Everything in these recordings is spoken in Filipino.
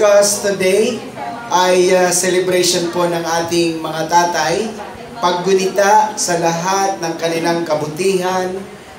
because today ay uh, celebration po ng ating mga tatay, paggunita sa lahat ng kanilang kabutihan,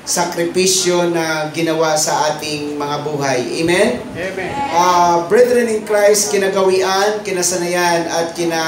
sakripisyo na ginawa sa ating mga buhay. Amen? Amen. Uh, brethren in Christ, kinagawian, kinasanayan at kina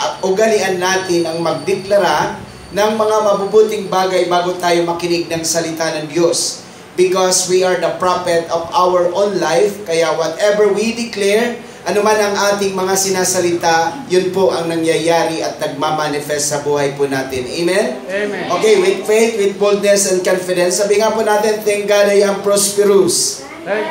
at ugalian natin ang magdeklara ng mga mabubuting bagay bago tayo makinig ng salita ng Diyos. Because we are the prophet of our own life, kaya whatever we declare, anuman ang ating mga sinasalita, yun po ang nangyayari at nagmamanifest sa buhay po natin. Amen? Amen. Okay, with faith, with boldness and confidence, sabi nga po natin, thank God I am prosperous. Thank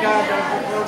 God.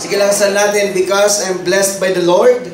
Sige, lakasan natin, because I'm blessed by the Lord,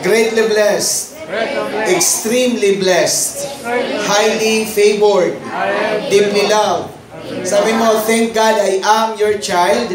greatly blessed, extremely blessed, highly favored, deeply loved. Sabi mo, thank God I am your child.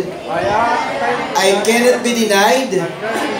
I cannot be denied.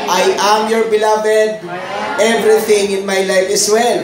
I am your beloved. Everything in my life is well.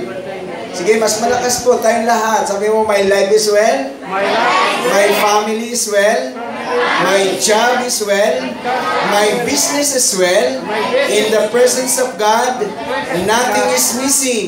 Sige, mas malakas po tayong lahat. Sabi mo, my life is well. my life. My family is well. My job is well. My business is well. In the presence of God, nothing is missing.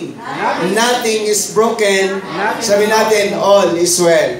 Nothing is broken. Sabi natin, all is well.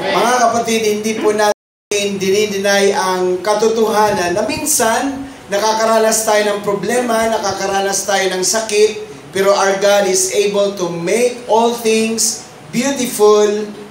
Mga kapatid, hindi po natin dinideny ang katotohanan na minsan nakakaranas tayo ng problema, nakakaranas tayo ng sakit, pero our God is able to make all things beautiful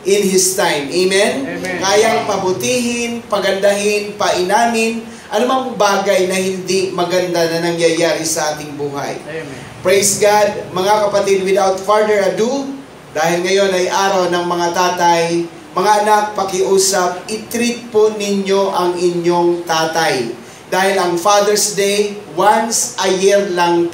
in His time. Amen? Amen. Kayang pabutihin, pagandahin, painamin, anumang bagay na hindi maganda na nangyayari sa ating buhay. Amen. Praise God, mga kapatid, without further ado, dahil ngayon ay araw ng mga tatay, mga anak, pakiusap, i-treat po ninyo ang inyong tatay. Dahil ang Father's Day, once a year lang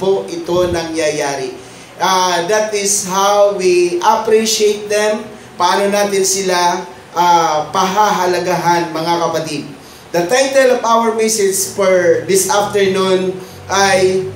po ito nangyayari. Ah, that is how we appreciate them, paano natin sila ah, pahahalagahan, mga kapatid. The title of our message for this afternoon ay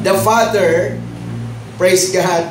the Father, praise God,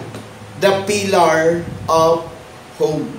the pillar of home.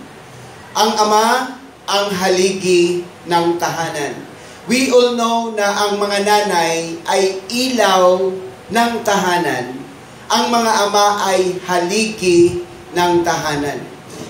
Ang Ama, ang haligi ng tahanan. We all know na ang mga nanay ay ilaw ng tahanan. Ang mga ama ay haligi ng tahanan.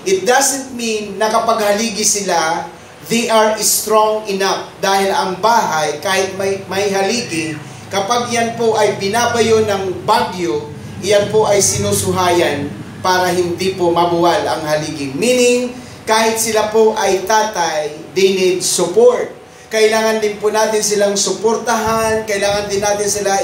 It doesn't mean na kapag haligi sila, they are strong enough dahil ang bahay, kahit may, may haligi, kapag yan po ay binabayo ng bagyo, iyan po ay sinusuhayan para hindi po mabuwal ang haligi. Meaning, kahit sila po ay tatay, they need support. Kailangan din po natin silang suportahan, kailangan din natin sila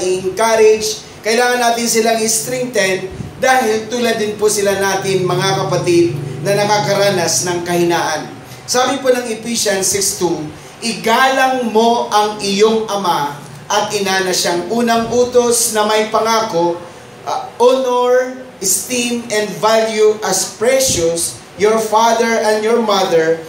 i-encourage, kailangan natin silang i-strengthen dahil tulad din po sila natin mga kapatid na nakakaranas ng kahinaan. Sabi po ng Ephesians 6.2, Igalang mo ang iyong ama at ina na siyang unang utos na may pangako, uh, honor, esteem, and value as precious your father and your mother.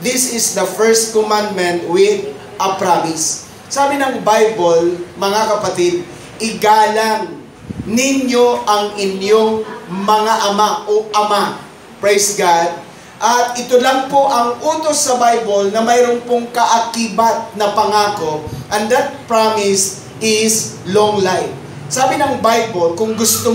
This is the first commandment with a promise. Sabi ng Bible, mga kapatid, igalang ninyo ang inyong mga ama o ama. Praise God. At ito lang po ang utos sa Bible na mayroon pong kaakibat na pangako. And that promise is long life. Sabi ng Bible, kung gusto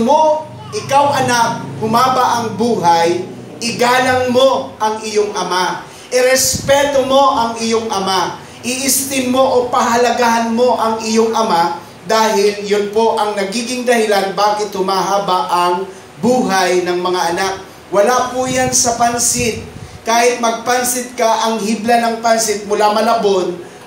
mo, ikaw anak, humaba ang buhay, igalang mo ang iyong ama. Irespeto mo ang iyong ama. I-esteem mo o pahalagahan mo ang iyong ama dahil yun po ang nagiging dahilan bakit humahaba ang buhay ng mga anak. Wala po yan sa pansit. Kahit magpansit ka, ang hibla ng pansit mula Malabon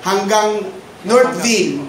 hanggang Northville.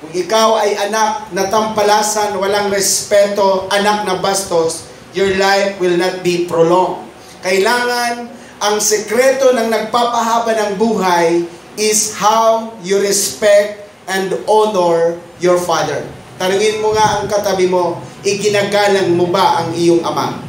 Kung ikaw ay anak na tampalasan, walang respeto, anak na bastos, your life will not be prolonged. Kailangan ang sekreto ng nagpapahaba ng buhay is how you respect and honor your father. Tanungin mo nga ang katabi mo, iginagalang mo ba ang iyong ama?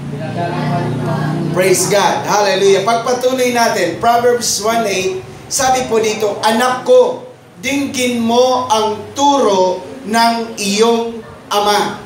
Praise God. Hallelujah. Pagpatuloy natin, Proverbs 1.8, sabi po dito, Anak ko, dinggin mo ang turo ng iyong ama.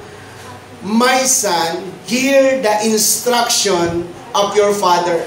My son, hear the instruction of your father.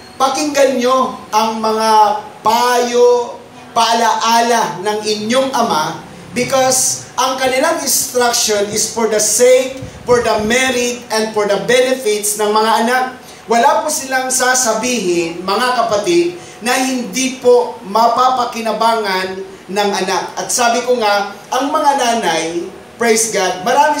Pakinggan nyo ang mga payo, paalaala ng inyong ama Because ang kanilang instruction is for the sake, for the merit, and for the benefits ng mga anak. Wala po silang sasabihin, mga kapatid, na hindi po mapapakinabangan ng anak. At sabi ko nga, ang mga nanay, praise God, marami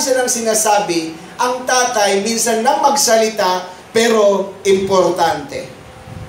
silang sinasabi, ang tatay minsan lang magsalita, pero importante.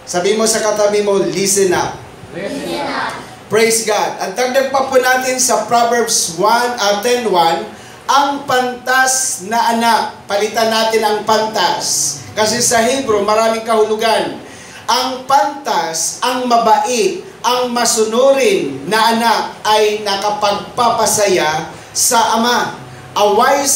Sabi mo sa katabi mo, listen up. Listen up. Praise God. At dagdag po natin sa Proverbs 1, uh, 10.1, ang pantas na anak. Palitan natin ang pantas. Kasi sa Hebrew, maraming kahulugan. Ang pantas, ang mabait, ang masunurin na anak ay nakapagpapasaya sa ama. A wise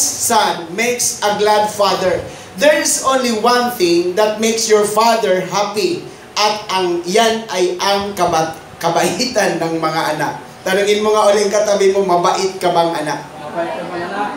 son makes a glad father. There is only one thing that makes your father happy. At ang yan ay ang kabat kabaitan ng mga anak. Tanungin mo nga uling katabi mo, mabait ka bang anak? Mabait ka ba anak?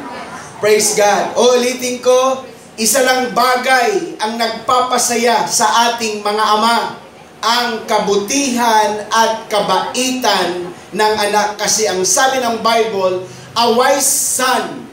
Praise God. O ulitin ko, isa lang bagay ang nagpapasaya sa ating mga ama, ang kabutihan at kabaitan ng anak. Kasi ang sabi ng Bible, a wise son,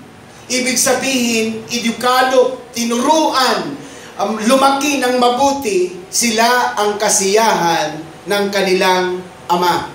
ibig sabihin, edukado, tinuruan, um, lumaki ng mabuti, sila ang kasiyahan ng kanilang ama.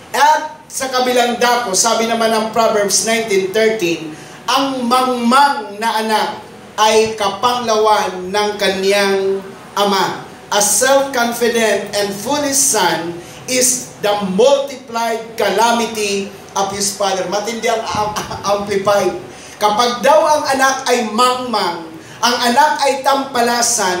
At sa kabilang dako, sabi naman ng Proverbs 19.13, ang mangmang na anak ay kapanglawan ng kaniyang ama. A self-confident and foolish son is the multiplied calamity of his father. Matindi ang am- amplified. Kapag daw ang anak ay mangmang, ang anak ay tampalasan,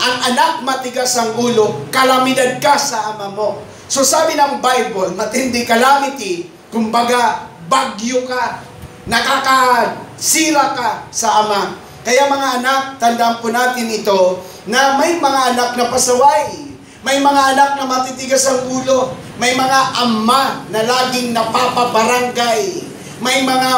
ang anak matigas ang ulo, kalamidad ka sa ama mo. So sabi ng Bible, matindi calamity, kumbaga bagyo ka, nakakasira ka sa ama. Kaya mga anak, tandaan po natin ito, na may mga anak na pasaway, may mga anak na matitigas ang ulo, may mga ama na laging napapabarangay, may mga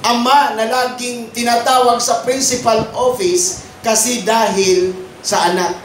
ama na laging tinatawag sa principal office kasi dahil sa anak.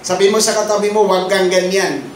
Sabi mo sa katabi mo, huwag kang ganyan.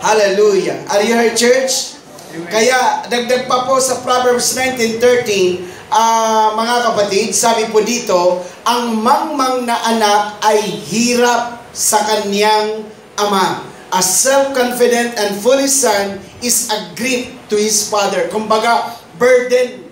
Hallelujah. Are you here, church? Kaya dagdag pa po sa Proverbs 19.13, ah, mga kapatid, sabi po dito, ang mangmang na anak ay hirap sa kanyang ama. A self-confident and foolish son is a grief to his father. Kumbaga, burden.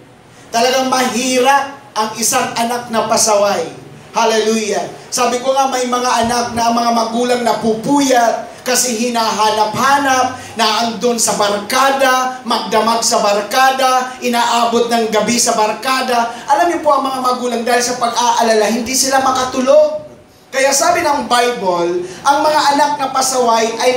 Talagang mahirap ang isang anak na pasaway. Hallelujah. Sabi ko nga may mga anak na mga magulang na pupuyat kasi hinahanap-hanap na andun sa barkada, magdamag sa barkada, inaabot ng gabi sa barkada. Alam niyo po ang mga magulang dahil sa pag-aalala, hindi sila makatulog. Kaya sabi ng Bible, ang mga anak na pasaway ay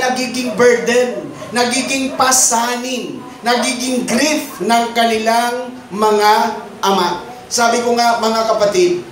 nagiging burden, nagiging pasanin, nagiging grief ng kanilang mga ama. Sabi ko nga mga kapatid,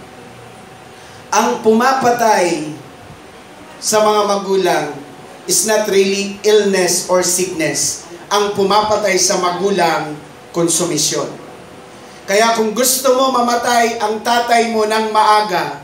ang pumapatay sa mga magulang is not really illness or sickness. Ang pumapatay sa magulang, konsumisyon. Kaya kung gusto mo mamatay ang tatay mo ng maaga,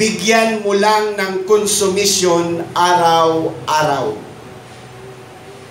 bigyan mo lang ng konsumisyon araw-araw.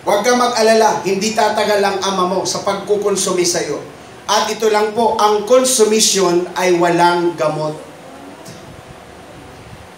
Huwag ka mag-alala, hindi tatagal ang ama mo sa pagkukonsumi sa iyo. At ito lang po, ang konsumisyon ay walang gamot.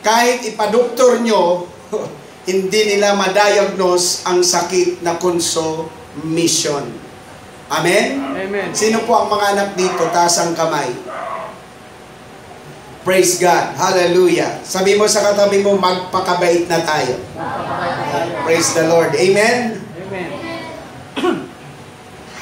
Kahit ipadoktor nyo, hindi nila madiagnose ang sakit na konsumisyon. Amen? Amen. Sino po ang mga anak dito? Taas ang kamay. Praise God. Hallelujah. Sabi mo sa katabi mo, magpakabait na tayo. Praise the Lord. Amen? Amen.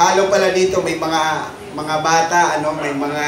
Halo pala dito, may mga mga bata, ano, may mga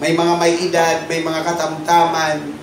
may mga may edad, may mga katamtaman.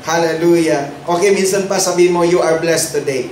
Hallelujah. Okay, minsan pa sabi mo, you are blessed today.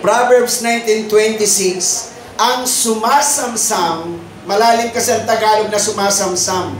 Proverbs 19.26 Ang sumasamsam, malalim kasi ang Tagalog na sumasamsam,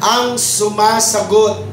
ang sumasagot,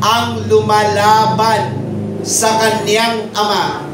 ang lumalaban sa kanyang ama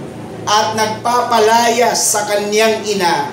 at nagpapalayas sa kanyang ina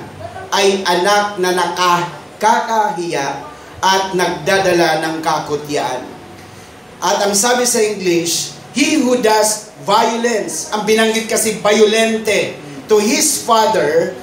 ay anak na nakakahiya at nagdadala ng kakutyaan. At ang sabi sa English, he who does violence, ang binanggit kasi violente, to his father,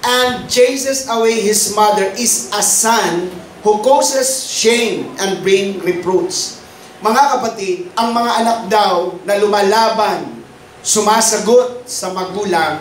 and chases away his mother is a son who causes shame and bring reproach. Mga kapatid, ang mga anak daw na lumalaban, sumasagot sa magulang,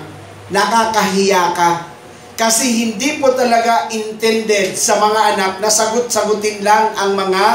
nakakahiya ka. Kasi hindi po talaga intended sa mga anak na sagot-sagutin lang ang mga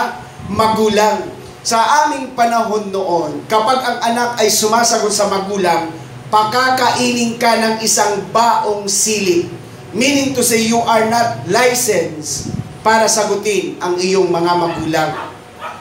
magulang. Sa aming panahon noon, kapag ang anak ay sumasagot sa magulang, pakakainin ka ng isang baong sili. Meaning to say, you are not licensed para sagutin ang iyong mga magulang.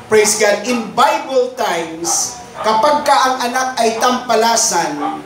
Praise God. In Bible times, kapag ka ang anak ay tampalasan,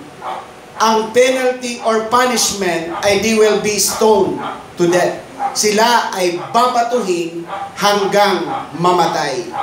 ang penalty or punishment ay they will be stoned to death. Sila ay babatuhin hanggang mamatay.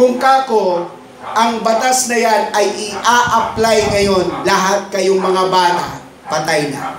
Kung kako, ang batas na yan ay i-a-apply ngayon lahat kayong mga bata, patay na.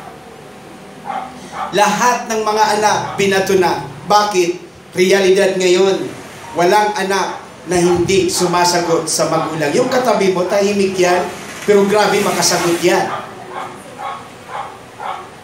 Lahat ng mga anak, binato na. Bakit? Realidad ngayon, walang anak na hindi sumasagot sa magulang. Yung katabi mo, tahimik yan, pero grabe makasagot yan.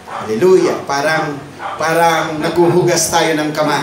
Hallelujah. Parang, parang naguhugas tayo ng kamay.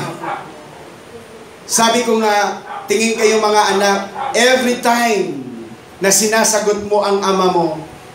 Sabi ko nga, tingin kayo mga anak, every time na sinasagot mo ang ama mo,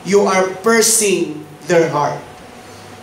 you are piercing their heart.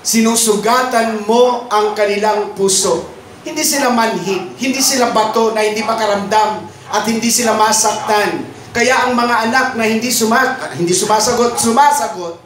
Sinusugatan mo ang kanilang puso. Hindi sila manhid, hindi sila bato na hindi makaramdam at hindi sila masaktan. Kaya ang mga anak na hindi, suma, hindi sumasagot, sumasagot,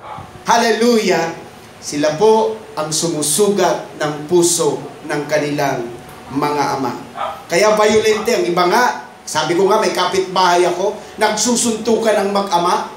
hallelujah, sila po ang sumusugat ng puso ng kanilang mga ama. Kaya violente ang iba nga. Sabi ko nga, may kapitbahay ako, nagsusuntukan ng mag-ama.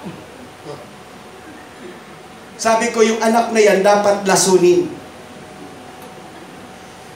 Sabi ko, yung anak na yan dapat lasunin.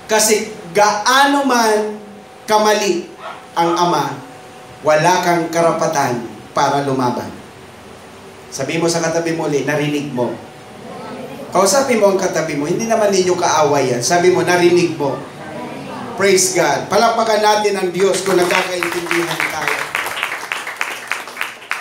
Kasi gaano man kamali ang ama, wala kang karapatan para lumaban. Sabi mo sa katabi mo ulit, narinig mo. Kausapin mo ang katabi mo, hindi naman ninyo kaaway yan. Sabi mo, narinig mo. Praise God. Palakpakan natin ang Diyos kung nagkakaintindihan tayo.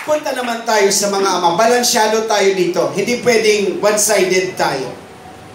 Punta naman tayo sa mga ama. Balansyado tayo dito. Hindi pwedeng one-sided tayo.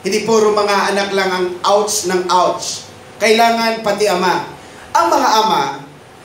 Hindi puro mga anak lang ang ouch ng ouch. Kailangan pati ama. Ang mga ama,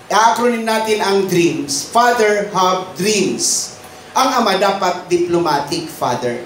i-acronym natin ang dreams. Father have dreams. Ang ama dapat diplomatic father.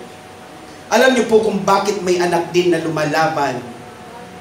Alam niyo po kung bakit may anak din na lumalaban.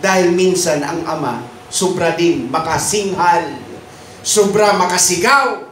Dahil minsan ang ama, sobra din makasinghal, sobra makasigaw.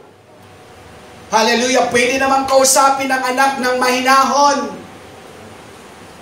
Hallelujah, pwede naman kausapin ang anak ng mahinahon.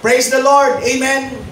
Praise the Lord, Amen.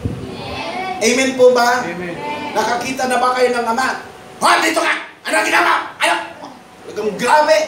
Amen, po ba? Amen. Nakakita na ba kayo ng ama? Ha, dito ka! Ano ang ginawa? Ano? Talagang grabe.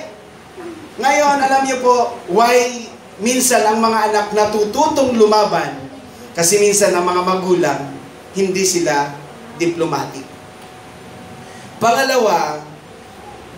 Ngayon, alam niyo po, why minsan ang mga anak natututong lumaban kasi minsan ang mga magulang hindi sila diplomatic. Pangalawa,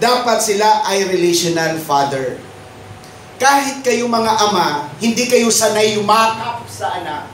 dapat sila ay relational father. Kahit kayo mga ama, hindi kayo sanay yumakap sa anak.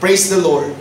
Praise the Lord.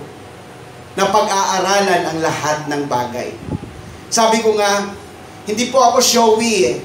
Na pag-aaralan ang lahat ng bagay. Sabi ko nga, hindi po ako showy eh.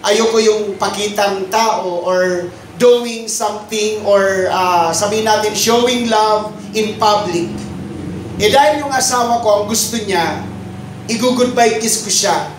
Ayoko yung pakitang tao or doing something or uh, sabihin natin showing love in public. Eh dahil yung asawa ko, ang gusto niya, i-goodbye kiss ko siya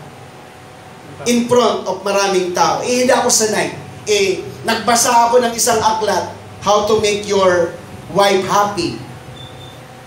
in front of maraming tao. Eh, hindi ako sanay. Eh, nagbasa ako ng isang aklat, How to Make Your Wife Happy.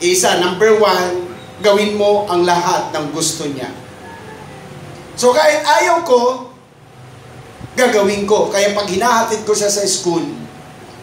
Isa, number one, gawin mo ang lahat ng gusto niya. So kahit ayaw ko, gagawin ko. Kaya pag hinahatid ko siya sa school,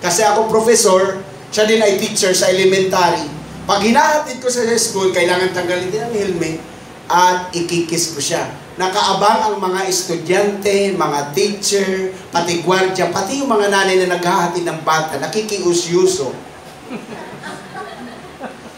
kasi ako professor, siya din ay teacher sa elementary. Pag hinahatid ko siya sa school, kailangan tanggalin din ang helmet at ikikis ko siya. Nakaabang ang mga estudyante, mga teacher, pati gwardya, pati yung mga nanay na naghahatid ng bata, nakikiusyuso.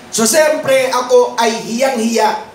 So, siyempre, ako ay hiyang-hiya.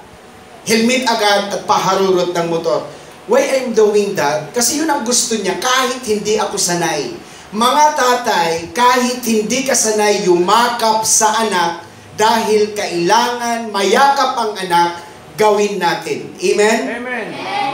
Helmet agad at paharurot ng motor. Why I'm doing that? Kasi yun ang gusto niya, kahit hindi ako sanay. Mga tatay, kahit hindi ka sanay yumakap sa anak, dahil kailangan mayakap ang anak, gawin natin. Amen? Amen.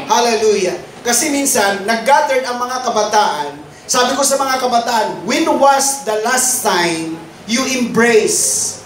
Hallelujah. Kasi minsan, nag-gathered ang mga kabataan. Sabi ko sa mga kabataan, when was the last time you embrace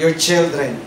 your children.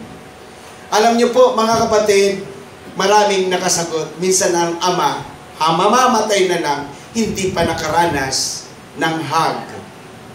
Alam niyo po, mga kapatid, maraming nakasagot. Minsan ang ama, mamamatay na lang, hindi pa nakaranas ng hug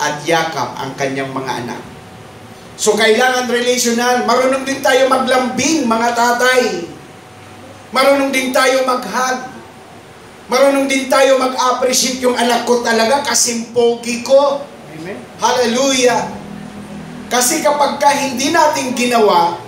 at yakap ang kanyang mga anak. So kailangan relational. Marunong din tayo maglambing, mga tatay. Marunong din tayo mag-hug. Marunong din tayo mag-appreciate yung anak ko talaga kasi pogi ko. Amen. Hallelujah! Kasi kapag ka hindi natin ginawa,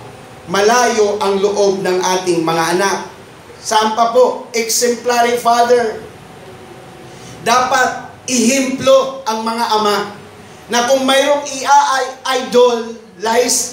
malayo ang loob ng ating mga anak. Saan pa po? Exemplary father. Dapat ihimplo ang mga ama na kung mayroong i-idolize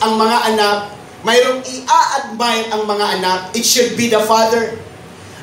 ang mga anak, mayroong i-admire ang mga anak, it should be the father.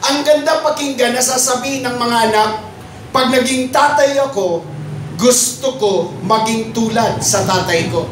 Ang ganda pakinggan na sasabihin ng mga anak, pag naging tatay ako, gusto ko maging tulad sa tatay ko.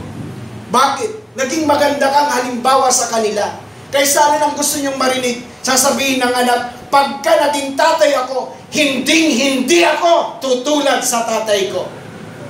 Bakit? Naging maganda kang halimbawa sa kanila. Kaysa alin ang gusto niyong marinig, sasabihin ng anak, pagka naging tatay ako, hinding-hindi ako tutulad sa tatay ko.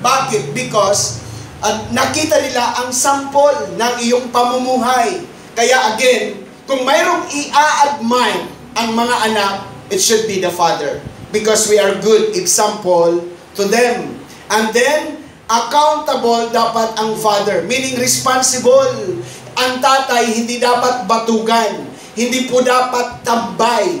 Bakit? Because at nakita nila ang sample ng iyong pamumuhay. Kaya again, kung mayroong i-admire ang mga anak, it should be the father. Because we are good example to them. And then, accountable dapat ang father. Meaning responsible. Ang tatay hindi dapat batugan. Hindi po dapat tambay.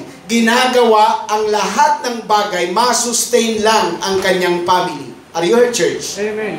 Ginagawa ang lahat ng bagay, masustain lang ang kanyang family. Are you here, church? Amen.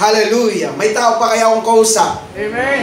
Hallelujah. May tao pa kaya akong kausap? Amen.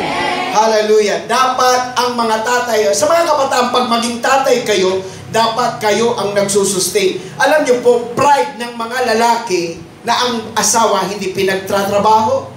Hallelujah. Dapat ang mga tatay, sa mga kabataan, pag maging tatay kayo, dapat kayo ang nagsusustain. Alam niyo po, pride ng mga lalaki na ang asawa hindi pinagtratrabaho.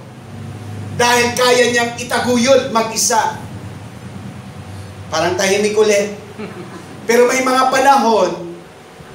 Dahil kaya niyang itaguyod mag-isa. Parang tahimik ulit. Pero may mga panahon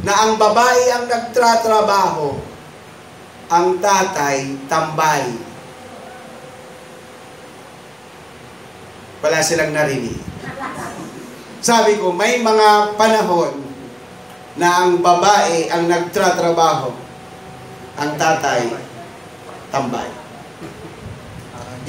na ang babae ang nagtratrabaho, ang tatay tambay. Wala silang narinig. Sabi ko, may mga panahon na ang babae ang nagtratrabaho, ang tatay tambay.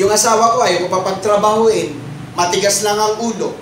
Yung asawa ko ayaw ko papagtrabahuin, matigas lang ang ulo.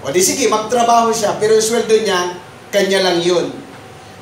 O di sige, magtrabaho siya, pero yung sweldo niya, kanya lang yun.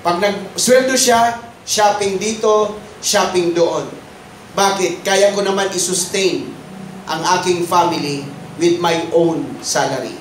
Pag nag-sweldo siya, shopping dito, shopping doon. Bakit? Kaya ko naman i-sustain ang aking family with my own salary.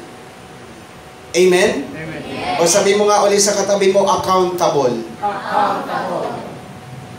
Amen? Amen. O sabi mo nga ulit sa katabi mo, accountable. Accountable.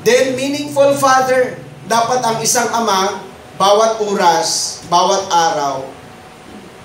Then, meaningful father. Dapat ang isang ama, bawat oras, bawat araw,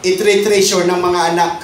i-treasure ng mga anak.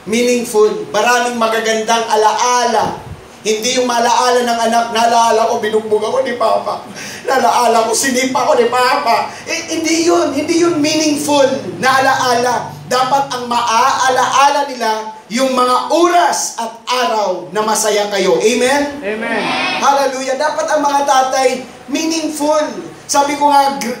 Meaningful. Maraming magagandang alaala. Hindi yung malaala ng anak, nalaala ko, binugbog ako ni Papa. Nalaala ko, sinipa ko ni Papa. Eh, hindi yun. Hindi yun meaningful na alaala. Dapat ang maaalaala nila yung mga oras at araw na masaya kayo. Amen? Amen. Hallelujah. Dapat ang mga tatay meaningful. Sabi ko nga, gr-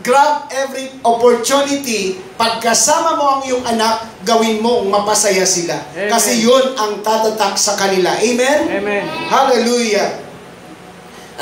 grab every opportunity. Pagkasama mo ang iyong anak, gawin mo mapasaya sila. Amen. Kasi yun ang tatatak sa kanila. Amen? Amen. Hallelujah.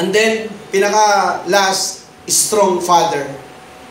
And then, pinaka last, strong father.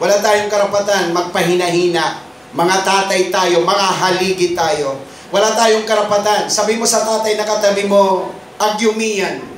Wala tayong karapatan magpahina-hina. Mga tatay tayo, mga haligi tayo. Wala tayong karapatan. Sabi mo sa tatay na katabi mo, agyumiyan.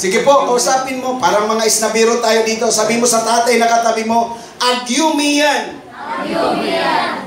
Sige po, kausapin mo. Parang mga isnabiro tayo dito. Sabi mo sa tatay na katabi mo, agyumiyan.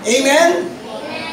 Amen?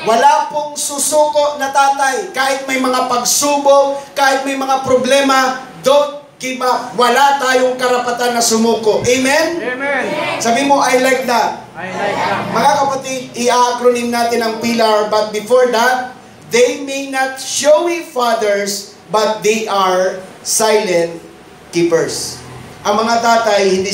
Wala pong susuko na tatay. Kahit may mga pagsubok, kahit may mga problema, don't give up. Wala tayong karapatan na sumuko. Amen? Amen. Sabi mo, I like that. I like that. Mga kapatid, i-acronym natin ang pillar, but before that, they may not showy fathers, but they are silent keepers. Ang mga tatay, hindi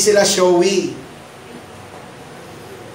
sila showy.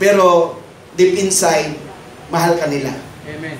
Pero, deep inside, mahal ka nila. Amen.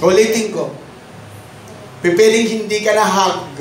Ulitin ko. Pipiling hindi ka na hug,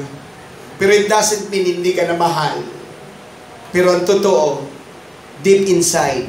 pero it doesn't mean hindi ka na mahal. Pero ang totoo, deep inside,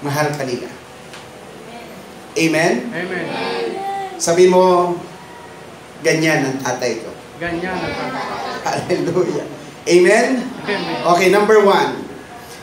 mahal ka nila. Amen? Amen. Sabi mo, ganyan ang tatay ko. Ganyan ang pagkakataon. Hallelujah. Amen? Okay, number one.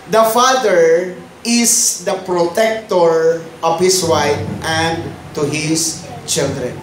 The father is the protector of his wife and to his children.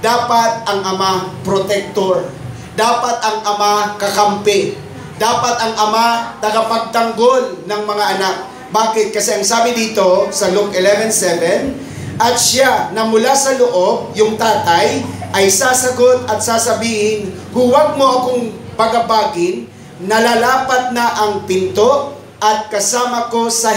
Dapat ang ama protector. Dapat ang ama kakampi. Dapat ang ama tagapagtanggol ng mga anak. Bakit? Kasi ang sabi dito sa Luke 11.7, At siya na mula sa loob, yung tatay, ay sasagot at sasabihin, Huwag mo akong pagabagin, nalalapat na ang pinto at kasama ko sa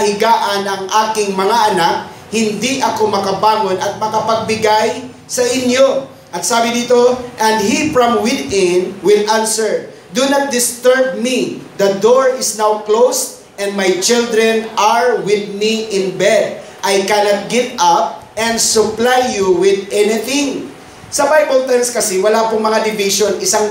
higaan ang aking mga anak, hindi ako makabangon at makapagbigay sa inyo. At sabi dito, and he from within will answer, Do not disturb me. The door is now closed and my children are with me in bed. I cannot get up and supply you with anything. Sa Bible terms kasi, wala pong mga division, isang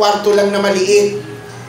kwarto lang na maliit.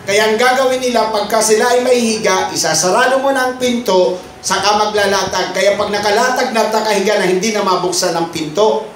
Kaya ang gagawin nila, pagka sila ay mahihiga, isasarado mo na ang pinto, saka maglalatag. Kaya pag nakalatag na takahiga na hindi na mabuksan ang pinto.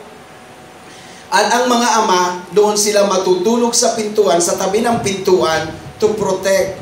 At ang mga ama, doon sila matutulog sa pintuan, sa tabi ng pintuan, to protect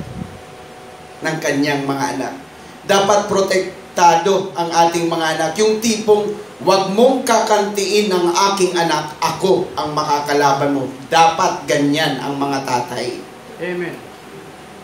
ng kanyang mga anak. Dapat protektado ang ating mga anak. Yung tipong, wag mong kakantiin ng aking anak, ako ang makakalaban mo. Dapat ganyan ang mga tatay. Amen.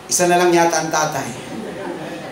Isa na lang yata ang tatay.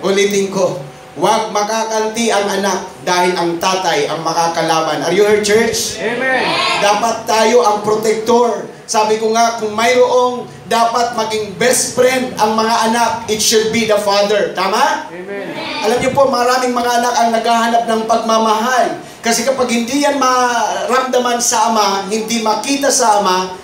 Ulitin ko, huwag makakanti ang anak dahil ang tatay ang makakalaban. Are you here, church? Amen. Dapat tayo ang protector. Sabi ko nga, kung mayroong dapat maging best friend ang mga anak, it should be the father. Tama? Amen. Alam niyo po, maraming mga anak ang naghahanap ng pagmamahal. Kasi kapag hindi yan maramdaman sa ama, hindi makita sa ama,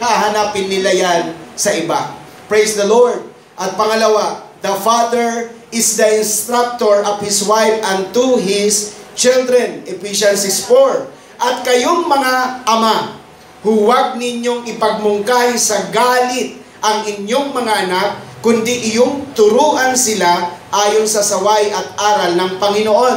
hahanapin nila yan sa iba. Praise the Lord. At pangalawa, the father is the instructor of his wife and to his children. Ephesians 6.4 At kayong mga ama, huwag ninyong ipagmungkahi sa galit ang inyong mga anak, kundi iyong turuan sila ayon sa saway at aral ng Panginoon.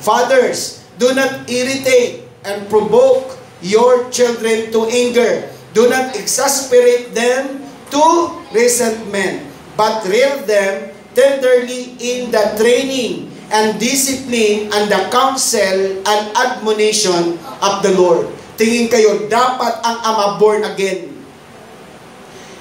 Fathers, do not irritate and provoke your children to anger. Do not exasperate them to resentment, but rear them tenderly in the training and discipline and the counsel and admonition of the Lord. Tingin kayo, dapat ang ama born again.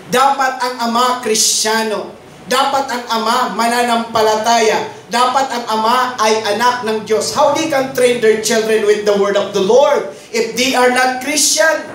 Dapat ang ama kristyano. Dapat ang ama mananampalataya. Dapat ang ama ay anak ng Diyos. How they can train their children with the word of the Lord if they are not Christian?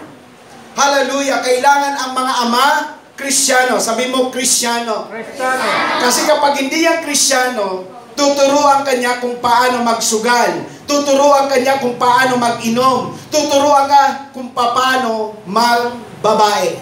Hallelujah! Kailangan ang mga ama Kristyano. Sabi mo, Kristyano. Kristiyano. Kasi kapag hindi yan Kristyano, tuturuan kanya kung paano magsugal. Tuturuan kanya kung paano mag-inom. Tuturuan ka kung paano magbabae.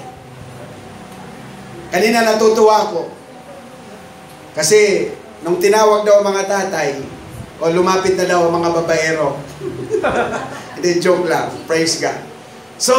Kanina natutuwa ko. Kasi nung tinawag daw mga tatay, o lumapit na daw mga babaero. Hindi, joke lang. Praise God. So,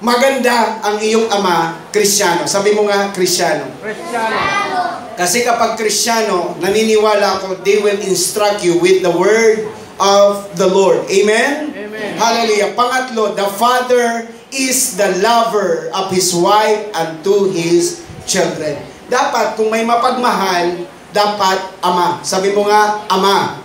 maganda ang iyong ama, Krisyano. Sabi mo nga, Krisyano. Kristiyano. Kasi kapag Krisyano, naniniwala ako, they will instruct you with the word of the Lord. Amen? Amen. Hallelujah. Pangatlo, the father is the lover of his wife and to his children. Dapat, kung may mapagmahal, dapat ama. Sabi mo nga, ama.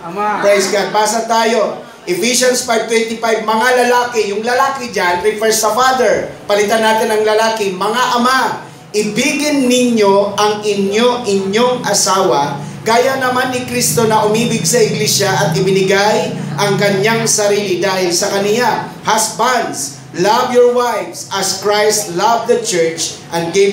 Ama. Praise God. Basa tayo. Ephesians 5.25, mga lalaki, yung lalaki dyan refers sa father. Palitan natin ang lalaki, mga ama, ibigin ninyo ang inyo, inyong asawa, gaya naman ni Kristo na umibig sa iglesia at ibinigay ang kanyang sarili dahil sa kaniya. Husbands, love your wives as Christ loved the church and gave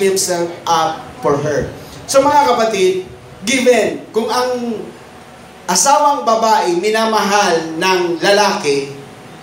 himself up for her. So mga kapatid, given kung ang asawang babae minamahal ng lalaki,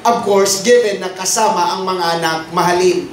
of course, given na kasama ang mga anak, mahalin.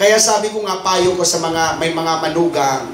Kaya sabi ko nga, payo ko sa mga, may mga manugang.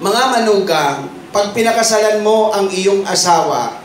Mga manugang, pag pinakasalan mo ang iyong asawa,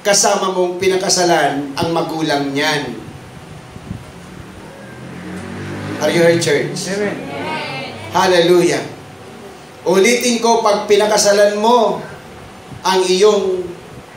kasama mong pinakasalan ang magulang niyan. Are you here, church? Amen. Hallelujah. Ulitin ko, pag pinakasalan mo ang iyong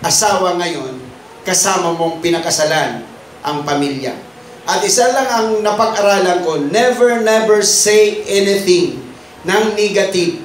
asawa ngayon, kasama mong pinakasalan ang pamilya. At isa lang ang napag-aralan ko, never, never say anything ng negative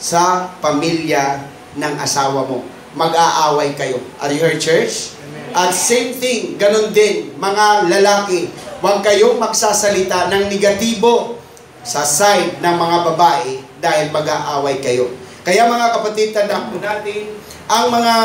sa pamilya ng asawa mo. Mag-aaway kayo. Are you here, church? At same thing, ganun din, mga lalaki, huwag kayong magsasalita ng negatibo sa side ng mga babae dahil mag-aaway kayo. Kaya mga kapatid, tandaan po natin, ang mga,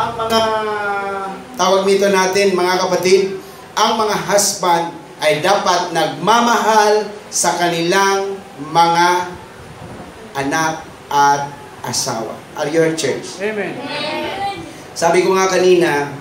ang mga, tawag nito natin, mga kapatid, ang mga husband ay dapat nagmamahal sa kanilang mga anak at asawa. Are you here, church? Amen. Sabi ko nga kanina,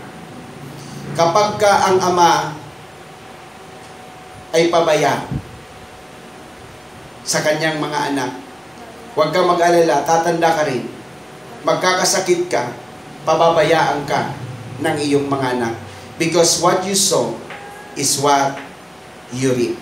kapag ka ang ama ay pabaya sa kanyang mga anak, huwag kang mag-alala, tatanda ka rin. Magkakasakit ka, pababayaan ka ng iyong mga anak. Because what you sow is what you reap.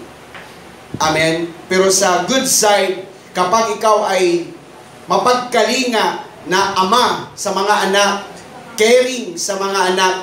Amen? Pero sa good side, kapag ikaw ay mapagkalinga na ama sa mga anak, caring sa mga anak,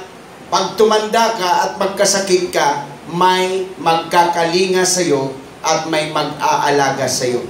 pag tumanda ka at magkasakit ka, may magkakalinga sa iyo at may mag-aalaga sa iyo.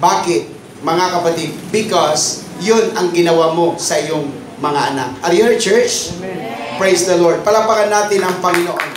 Bakit, mga kapatid? Because yun ang ginawa mo sa iyong mga anak. Are you here, church? Amen. Praise the Lord. Palapakan natin ang Panginoon.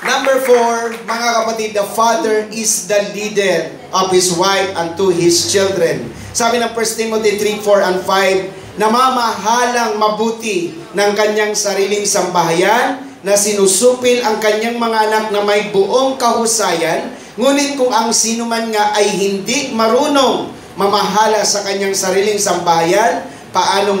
Number four, mga kapatid, the father is the leader of his wife and to his children. Sabi ng 1 Timothy 3, 4 and 5, namamahalang mabuti ng kanyang sariling sambahayan na sinusupil ang kanyang mga anak na may buong kahusayan, ngunit kung ang sino man nga ay hindi marunong mamahala sa kanyang sariling sambahayan, paanong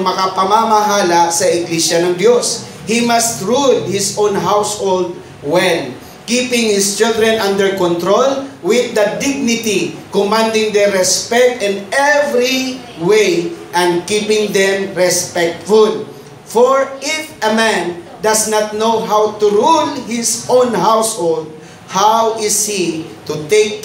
makapamamahala sa iglesia ng Diyos? He must rule his own household well, keeping his children under control with the dignity, commanding their respect in every way, and keeping them respectful. For if a man does not know how to rule his own household, how is he to take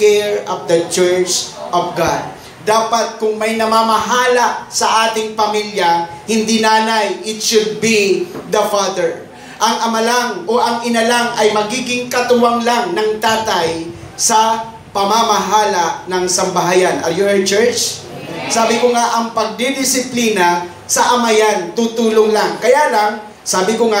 care of the church of God? Dapat kung may namamahala sa ating pamilya, hindi nanay, it should be the father ang ama lang o ang ina lang ay magiging katuwang lang ng tatay sa pamamahala ng sambahayan. Are you here, church? Sabi ko nga, ang pagdidisiplina sa ama yan, tutulong lang. Kaya lang, sabi ko nga,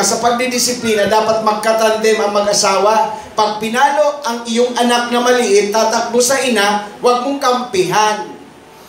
sa pagdidisiplina, dapat magkatandem ang mag-asawa. Pag pinalo ang iyong anak na maliit, tatakbo sa ina, huwag mong kampihan.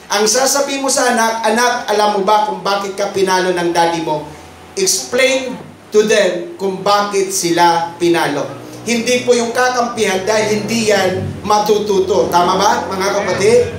Ang sasabihin mo sa anak, anak, alam mo ba kung bakit ka pinalo ng daddy mo? Explain to them kung bakit sila pinalo. Hindi po yung kakampihan dahil hindi yan matututo. Tama ba, mga kapatid?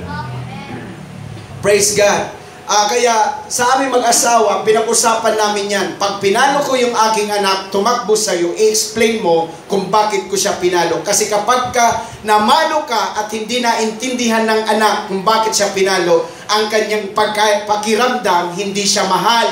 Praise God. Ah, kaya sa aming mag-asawa, pinag-usapan namin yan. Pag pinalo ko yung aking anak, tumakbo sa'yo, i-explain mo kung bakit ko siya pinalo. Kasi kapag ka namalo ka at hindi naintindihan ng anak kung bakit siya pinalo, ang kanyang pagka- pakiramdam, hindi siya mahal.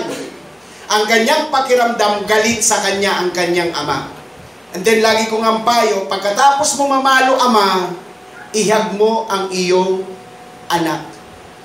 Ang kanyang pakiramdam, galit sa kanya ang kanyang ama. And then lagi kong ang payo, pagkatapos mo mamalo ama, ihag mo ang iyong anak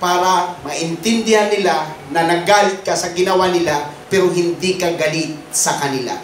para maintindihan nila na naggalit ka sa ginawa nila pero hindi ka galit sa kanila.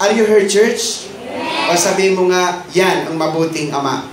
Are you here, church? O sabihin mo nga, yan ang mabuting ama.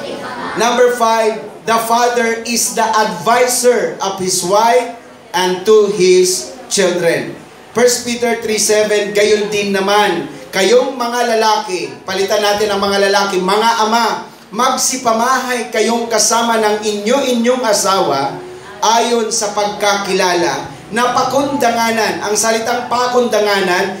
Number five, the father is the advisor of his wife and to his children. 1 Peter 3.7, gayon din naman, kayong mga lalaki, palitan natin ang mga lalaki, mga ama, magsipamahay kayong kasama ng inyo-inyong asawa ayon sa pagkakilala na pakundanganan. Ang salitang pakundanganan,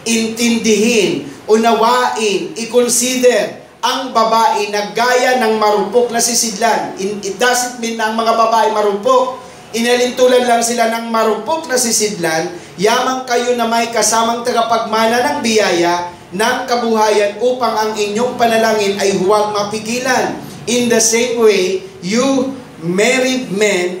intindihin, unawain, i-consider ang babae na gaya ng marupok na sisidlan. It doesn't mean na ang mga babae marupok. Inalintulan lang sila ng marupok na sisidlan, yamang kayo na may kasamang tagapagmana ng biyaya, ng kabuhayan upang ang inyong panalangin ay huwag mapigilan. In the same way, you married men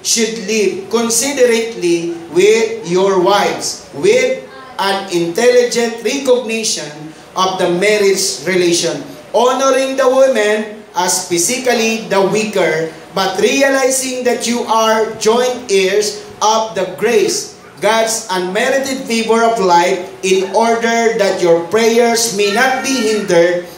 should live considerately with your wives, with an intelligent recognition of the marriage relation, honoring the woman as physically the weaker, but realizing that you are joint heirs of the grace God's unmerited favor of life in order that your prayers may not be hindered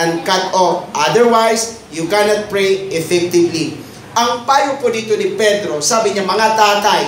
and cut off. Otherwise, you cannot pray effectively. Ang payo po dito ni Pedro, sabi niya, mga tatay,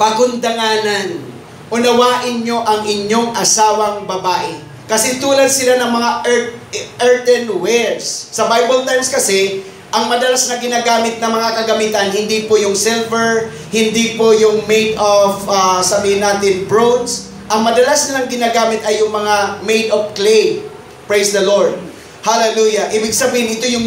pagundanganan, unawain nyo ang inyong asawang babae. Kasi tulad sila ng mga earth, earthenwares. Sa Bible times kasi, ang madalas na ginagamit na mga kagamitan, hindi po yung silver, hindi po yung made of, uh, sabihin natin, bronze. Ang madalas nilang ginagamit ay yung mga made of clay. Praise the Lord. Hallelujah. Ibig sabihin, ito yung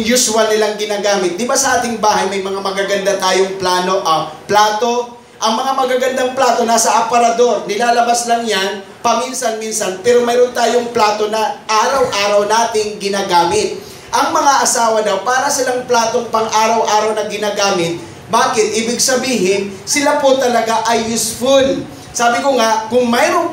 usual nilang ginagamit. Di ba sa ating bahay may mga magaganda tayong plano, uh, plato? Ang mga magagandang plato nasa aparador. Nilalabas lang yan, paminsan-minsan. Pero mayroon tayong plato na araw-araw nating ginagamit. Ang mga asawa daw, para silang platong pang araw-araw na ginagamit. Bakit? Ibig sabihin, sila po talaga ay useful. Sabi ko nga, kung mayroong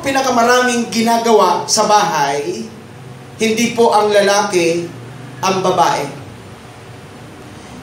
pinakamaraming ginagawa sa bahay, hindi po ang lalaki ang babae.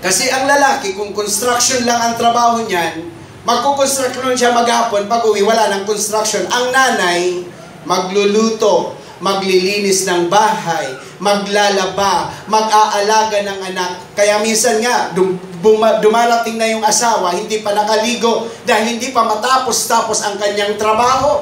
Kasi ang lalaki, kung construction lang ang trabaho niyan, magkukonstruction siya maghapon, pag uwi, wala ng construction. Ang nanay, magluluto, maglilinis ng bahay, maglalaba, mag-aalaga ng anak. Kaya minsan nga, dum- buma- dumarating na yung asawa, hindi pa nakaligo dahil hindi pa matapos-tapos ang kanyang trabaho.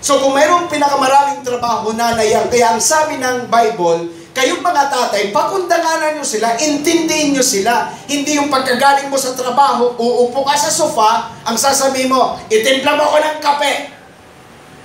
So kung mayroong pinakamaraming trabaho na yan, kaya ang sabi ng Bible, kayong mga tatay, pakundanganan nyo sila, intindihin nyo sila. Hindi yung pagkagaling mo sa trabaho, uupo ka sa sofa, ang sasabihin mo, itimpla mo ako ng kape.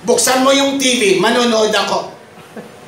Buksan mo yung TV, manonood ako.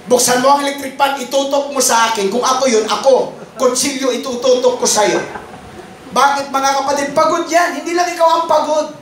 Buksan mo ang electric fan, itutok mo sa akin. Kung ako yun, ako. Kutsilyo, itututok ko sa'yo. Bakit mga kapatid? Pagod yan. Hindi lang ikaw ang pagod.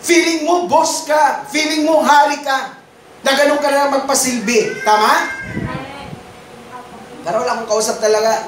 Feeling mo boss ka. Feeling mo hari ka. Na ganun ka na magpasilbi. Tama? Pero wala akong kausap talaga.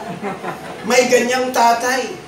May ganyang tatay.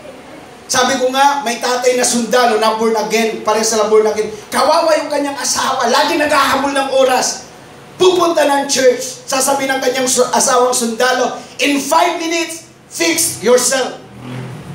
Sabi ko nga, may tatay na sundalo na born again. Pare sa born again. Kawawa yung kanyang asawa. Lagi naghahabol ng oras. Pupunta ng church. Sasabihin ng kanyang asawang sundalo, in five minutes, fix yourself.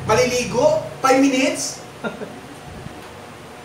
Maliligo? Five minutes?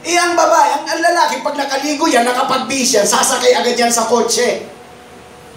Eh, ang babae, ang lalaki, pag nakaligo yan, nakapag-bis yan, sasakay agad yan sa kotse.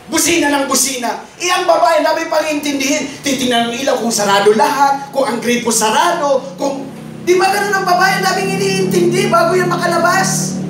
Busina ng busina. Eh, ang babae, namin pang intindihin. Titingnan ng ilaw kung sarado lahat, kung ang gripo sarado, kung... Di ba ganun ang babae, namin iniintindi bago yan makalabas?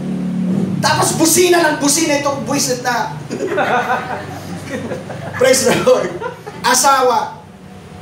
Tapos busina ng busina itong buwisit na. Praise the Lord. Asawa.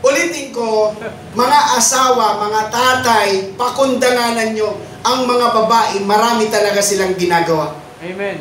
Ulitin ko, mga asawa, mga tatay, pakundanganan nyo, ang mga babae, marami talaga silang ginagawa. Amen.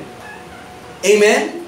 Amen?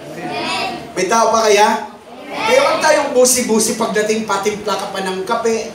May tao pa kaya? Kaya huwag tayong busi-busi pagdating patimpla ka pa ng kape.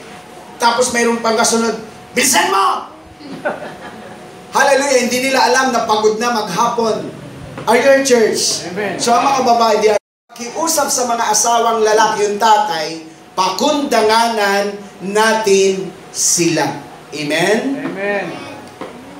Tapos mayroong pang kasunod, Bilisan mo! Hallelujah! Hindi nila alam na pagod na maghapon. Are you in church? Amen. So ang mga babae, di kiusap sa mga asawang lalaki yung tatay, pakundanganan natin sila. Amen? Amen.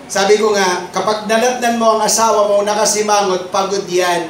Sabi ko nga, kapag nalatnan mo ang asawa mo nakasimangot, pagod yan.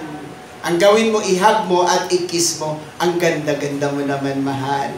Ang gawin mo, ihag mo at ikis mo. Ang ganda-ganda mo naman, mahal.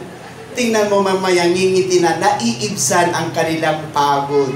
Tingnan mo mamaya, ngingiti na, naiibsan ang kanilang pagod.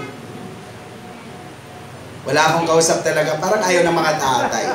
Wala akong kausap talaga, parang ayaw ng mga tatay.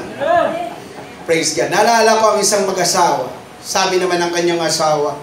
Praise God. Naalala ko ang isang mag-asawa. Sabi naman ng kanyang asawa,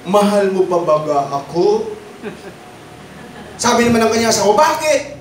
Mahal mo pa baga ako? Sabi naman ng kanyang asawa, Bakit?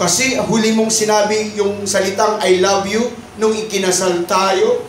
Kasi huli mong sinabi yung salitang I love you nung ikinasal tayo.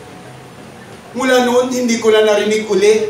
Mula noon, hindi ko na narinig uli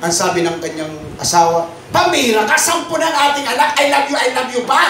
ang sabi ng kanyang asawa. Pamira ka, sampu ng ating anak, I love you, I love you pa.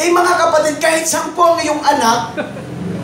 Eh mga kapatid, kahit sampu ang iyong anak,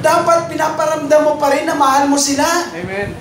dapat pinaparamdam mo pa rin na mahal mo sila. Amen.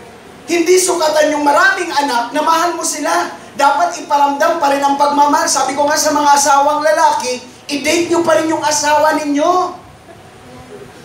Hindi sukatan yung maraming anak na mahal mo sila. Dapat iparamdam pa rin ang pagmamahal. Sabi ko nga sa mga asawang lalaki, i-date nyo pa rin yung asawa ninyo.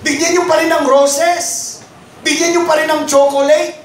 Bigyan nyo pa rin ng roses. Bigyan nyo pa rin ng chocolate.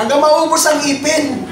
Hanggang maubos ang ipin.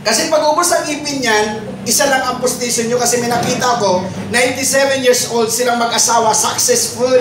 Kasi pag ubos ang ipin niyan, isa lang ang postisyon nyo kasi may nakita ko, 97 years old silang mag-asawa, successful.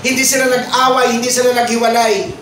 Hindi sila nag-away, hindi sila naghiwalay.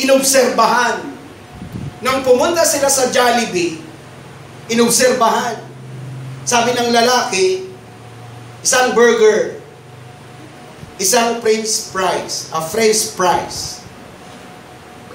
Inobserbahan. Nang pumunta sila sa Jollibee, inobserbahan. Sabi ng lalaki, isang burger, isang french fries, a french fries.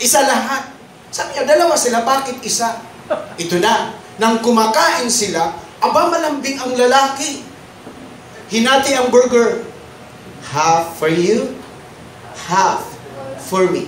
Isa lahat. Sabi niya, dalawa sila, bakit isa? Ito na, nang kumakain sila, aba malambing ang lalaki. Hinati ang burger. Half for you, half for me.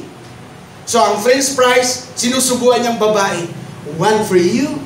So ang french fries, sinusubuan niyang babae. One for you,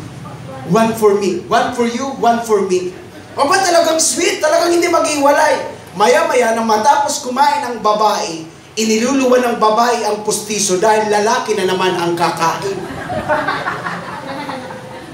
one for me. One for you, one for me. O ba talagang sweet? Talagang hindi maghiwalay. Maya-maya nang matapos kumain ang babae, iniluluwan ng babae ang pustiso dahil lalaki na naman ang kakain.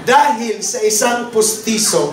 dahil sa isang pustiso,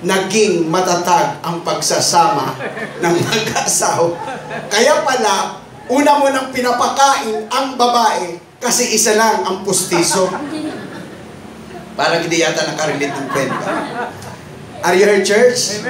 naging matatag ang pagsasama ng mag-asawa. Kaya pala, una mo nang pinapakain ang babae kasi isa lang ang pustiso. Parang hindi yata nakarelate ng kwenta. Are you here, church?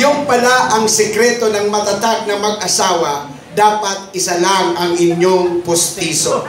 Yung pala ang sekreto ng matatag na mag-asawa, dapat isa lang ang inyong pustiso.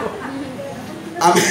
Amen.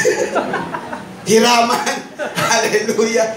Hiraman. Hallelujah.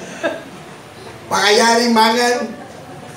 Pakayaring mangan.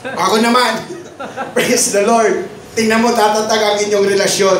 Ako naman. Praise the Lord. Tingnan mo, tatatag ang inyong relasyon.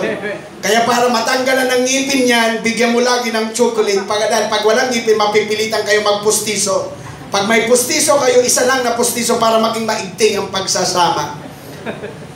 Kaya para matanggalan ng ngipin yan, bigyan mo lagi ng chocolate. Pag, dahil pag walang ngipin, mapipilitan kayo magpustiso. Pag may pustiso kayo, isa lang na pustiso para maging maigting ang pagsasama.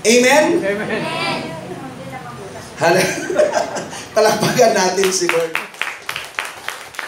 Amen? Amen. Palakpakan natin si Lord.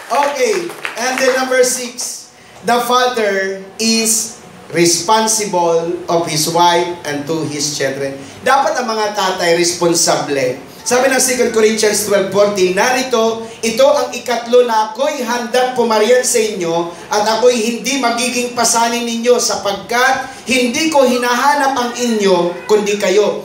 Okay, and then number six, the father is responsible of his wife and to his children. Dapat ang mga tatay responsable. Sabi ng 2 Corinthians 12.14, narito, ito ang ikatlo na ako'y handang pumarian sa inyo at ako'y hindi magiging pasanin ninyo sapagkat hindi ko hinahanap ang inyo kundi kayo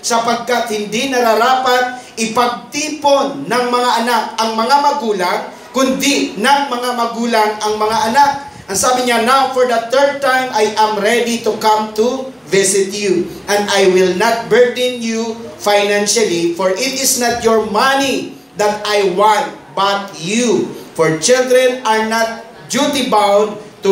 sapagkat hindi nararapat ipagtipon ng mga anak ang mga magulang kundi ng mga magulang ang mga anak. Ang sabi niya, Now for the third time, I am ready to come to visit you. And I will not burden you financially, for it is not your money that I want, but you. For children are not duty-bound to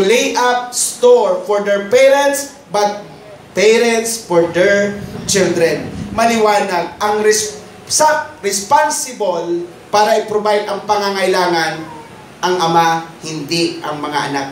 lay up store for their parents, but parents for their children. Maliwanag, ang res- responsible para i-provide ang pangangailangan ang ama, hindi ang mga anak.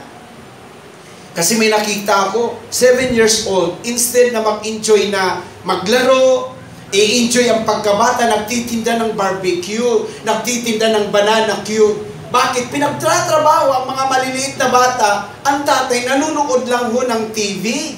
Kasi may nakita ako, 7 years old, instead na mag-enjoy na maglaro, i-enjoy ang pagkabata, nagtitinda ng barbecue, nagtitinda ng banana cue. Bakit? Pinagtratrabaho ang mga maliliit na bata, ang tatay nanunood lang ho ng TV.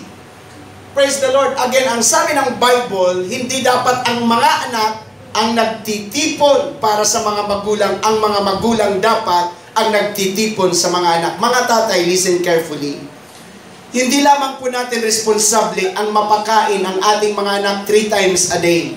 Praise the Lord. Again, ang sabi ng Bible, hindi dapat ang mga anak ang nagtitipon para sa mga magulang. Ang mga magulang dapat ang nagtitipon sa mga anak. Mga tatay, listen carefully. Hindi lamang po natin responsable ang mapakain ang ating mga anak three times a day.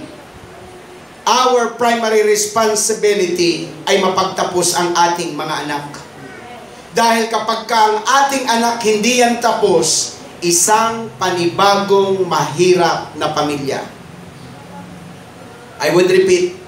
Our primary responsibility ay mapagtapos ang ating mga anak. Dahil kapag ka ang ating anak hindi yan tapos, isang panibagong mahirap na pamilya. I would repeat,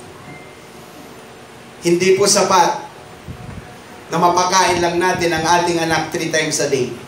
hindi po sapat na mapakain lang natin ang ating anak three times a day.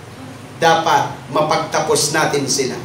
Dapat mapagtapos natin sila.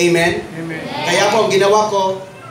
Amen? Amen. Kaya po, ang ginawa ko,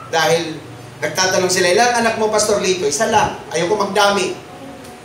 dahil nagtatanong sila, ilang anak mo, Pastor Lito? Isa lang. Ayoko magdami.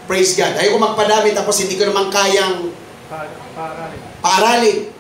Praise God. Ayoko magpadami tapos hindi ko naman kayang para. paaralin.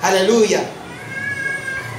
Hallelujah.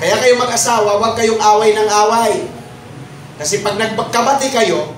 Kaya kayo mag-asawa, huwag kayong away ng away. Kasi pag nagkabati kayo,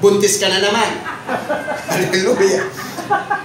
buntis ka na naman. Hallelujah.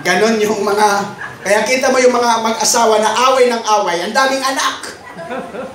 Ganon yung mga... Kaya kita mo yung mga mag-asawa na away ng away, ang daming anak.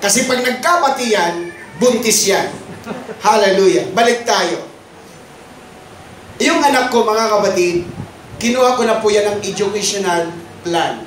Kasi pag nagkabati yan, buntis yan. Hallelujah. Balik tayo. Yung anak ko, mga kapatid, kinuha ko na po yan ng educational plan.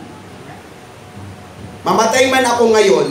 Mamatay man ako ngayon,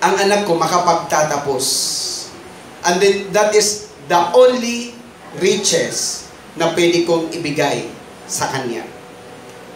ang anak ko makapagtatapos. And then, that is the only riches na pwede kong ibigay sa kanya.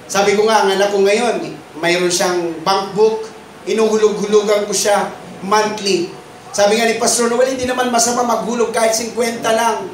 Sabi ko nga, ang anak ko ngayon, mayroon siyang bank book, inuhulog-hulugan ko siya monthly. Sabi nga ni Pastor Noel, hindi naman masama maghulog kahit 50 lang.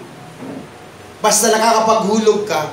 Basta nakakapaghulog ka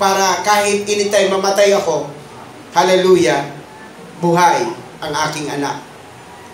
para kahit anytime mamatay ako, hallelujah, buhay ang aking anak.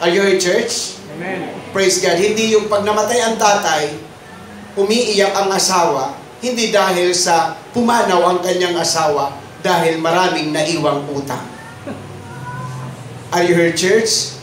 Are you in church? Amen. Praise God. Hindi yung pag namatay ang tatay, umiiyak ang asawa, hindi dahil sa pumanaw ang kanyang asawa dahil maraming naiwang utang. Are you here, church?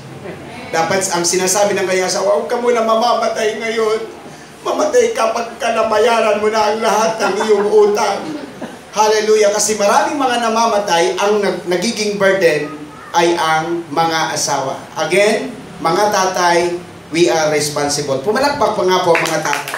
Dapat ang sinasabi ng kanyang asawa, huwag ka muna mamamatay ngayon. Mamatay kapag ka namayaran mo na ang lahat ng iyong utang. Hallelujah. Kasi maraming mga namamatay, ang nag- nagiging burden ay ang mga asawa. Again, mga tatay, we are responsible. Pumalakpak pa nga po mga tatay.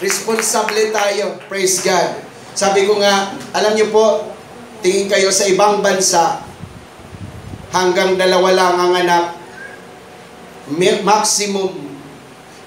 Responsable tayo. Praise God. Sabi ko nga, alam niyo po, tingin kayo sa ibang bansa, hanggang dalawa lang ang anak, maximum,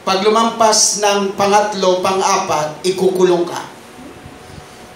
pag lumampas ng pangatlo, pang-apat, ikukulong ka.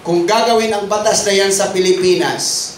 Kung gagawin ang batas na yan sa Pilipinas,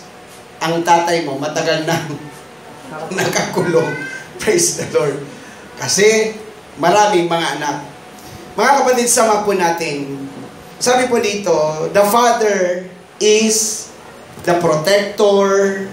ang tatay mo matagal na nakakulong. Praise the Lord. Kasi maraming mga anak. Mga kapatid, sama po natin. Sabi po dito, the father is the protector,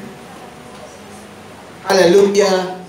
hallelujah,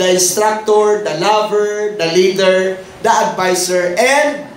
the instructor, the lover, the leader, the advisor, and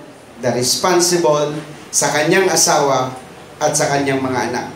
the responsible sa kanyang asawa at sa kanyang mga anak.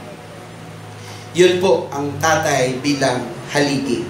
Yun po ang tatay bilang haligi.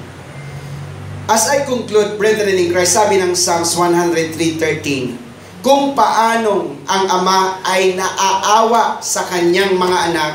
As I conclude, brethren in Christ, sabi ng Psalms 103.13, kung paanong ang ama ay naaawa sa kanyang mga anak,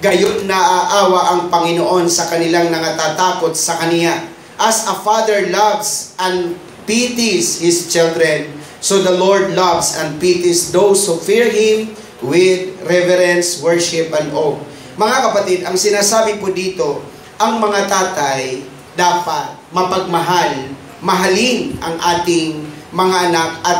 gayon naaawa ang Panginoon sa kanilang nangatatakot sa Kaniya. As a father loves and pities his children, so the Lord loves and pities those who fear Him with reverence, worship, and awe. Mga kapatid, ang sinasabi po dito, ang mga tatay dapat mapagmahal, mahalin ang ating mga anak at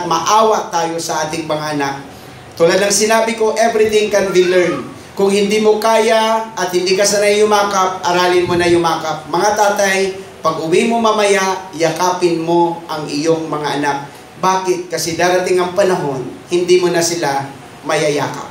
maawa tayo sa ating mga anak. Tulad ng sinabi ko, everything can be learned. Kung hindi mo kaya at hindi ka sanay yumakap, aralin mo na yumakap. Mga tatay, pag uwi mo mamaya, yakapin mo ang iyong mga anak. Bakit? Kasi darating ang panahon, hindi mo na sila mayayakap.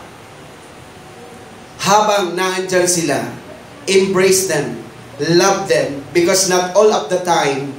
Habang naandyan sila, embrace them, love them, because not all of the time,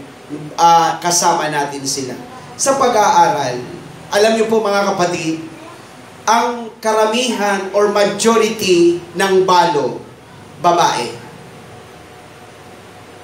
uh, kasama natin sila. Sa pag-aaral, alam niyo po mga kapatid, ang karamihan or majority ng balo, babae.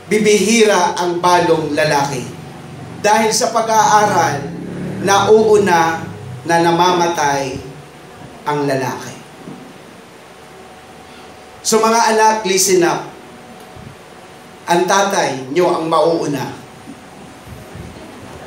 Bibihira ang balong lalaki. Dahil sa pag-aaral, nauuna na namamatay ang lalaki. So mga anak, listen up. Ang tatay nyo ang mauuna.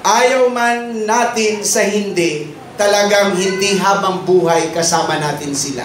Ayaw man natin sa hindi, talagang hindi habang buhay kasama natin sila.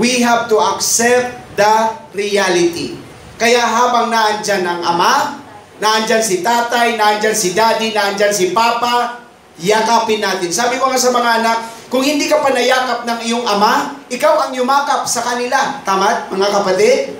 We have to accept the reality. Kaya habang naandyan ang ama, naandyan si tatay, naandyan si daddy, naandyan si papa, yakapin natin. Sabi ko nga sa mga anak, kung hindi ka pa nayakap ng iyong ama, ikaw ang yumakap sa kanila. Tama, mga kapatid?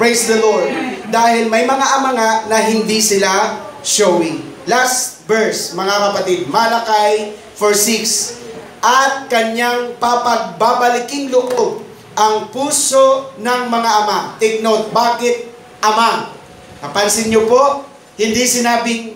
Praise the Lord. Dahil may mga ama nga na hindi sila showing. Last verse, mga kapatid, Malakay 4.6 At kanyang papagbabaliking loob ang puso ng mga ama. Take note, bakit ama? Napansin niyo po, hindi sinabing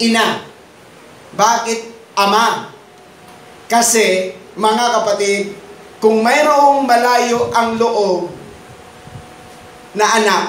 ina. Bakit ama? Kasi, mga kapatid, kung mayroong malayo ang loob na anak,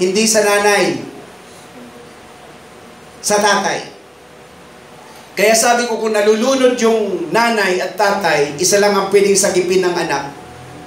hindi sa nanay, sa tatay. Kaya sabi ko kung nalulunod yung nanay at tatay, isa lang ang pwedeng sagipin ng anak.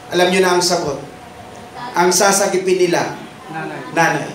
Alam nyo na ang sagot. Ang sasagipin nila, Nanay. nanay.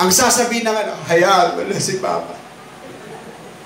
Ang sasabihin ng ano, hayaan mo na si Papa.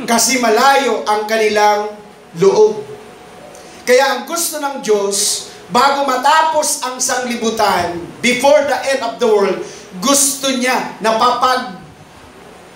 Kasi malayo ang kanilang loob. Kaya ang gusto ng Diyos, bago matapos ang sanglibutan, before the end of the world, gusto niya na papag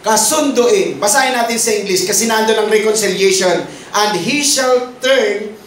kasunduin. Basahin natin sa English kasi nandun ang reconciliation. And he shall turn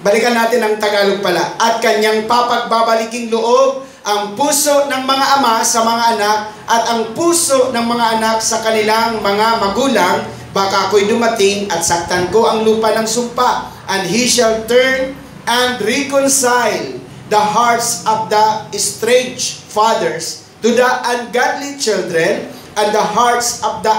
Balikan natin ang Tagalog pala. At kanyang papagbabaliking loob ang puso ng mga ama sa mga anak at ang puso ng mga anak sa kanilang mga magulang, baka ako'y dumating at saktan ko ang lupa ng sumpa. And he shall turn and reconcile the hearts of the estranged fathers to the ungodly children and the hearts of the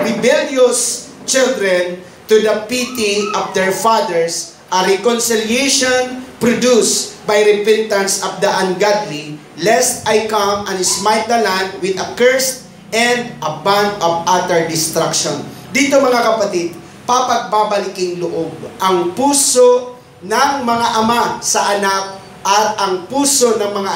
rebellious children to the pity of their fathers, a reconciliation produced by repentance of the ungodly, lest I come and smite the land with a curse and a band of utter destruction. Dito mga kapatid, papagbabaliking loob ang puso ng mga ama sa anak at ang puso ng mga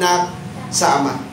anak sa ama.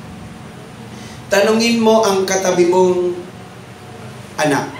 Tanungin mo ang katabi mong anak,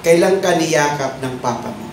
kailan ka niyakap ng papa mo?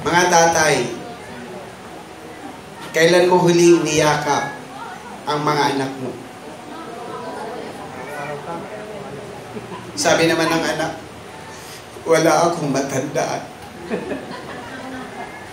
Mga tatay, kailan mo huling niyakap ang mga anak mo? Sabi naman ng anak, wala akong matandaan.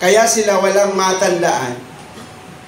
Kaya sila walang matandaan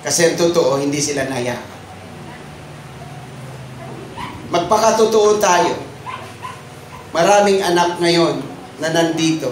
kasi ang totoo, hindi sila nayakap. Magpakatotoo tayo. Maraming anak ngayon na nandito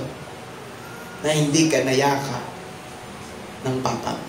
na hindi ka nayakap ng papa.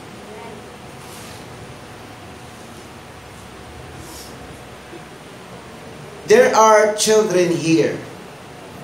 There are children here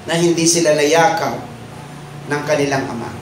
na hindi sila nayakap ng kanilang ama.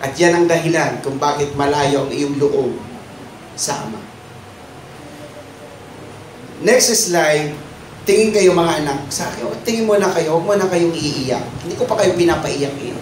At yan ang dahilan kung bakit malayo ang iyong loob sa ama. Next slide, tingin kayo mga anak sa akin. O, Tingin mo na kayo, huwag mo na kayong iiyak. Hindi ko pa kayo pinapaiyak eh.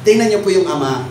Tingnan niyo po yung ama.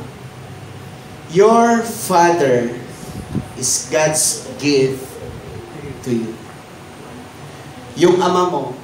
Your father is God's gift to you. Yung ama mo,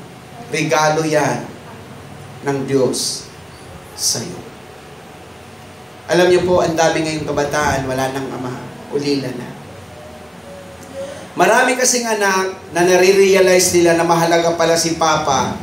regalo yan ng Diyos sa iyo. Alam niyo po, ang dami ngayong kabataan, wala nang ama, ulila na. Marami kasing anak na nare-realize nila na mahalaga pala si Papa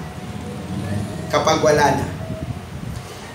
kapag wala na.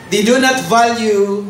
They do not value,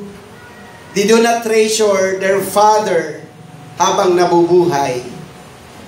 they do not treasure their father habang nabubuhay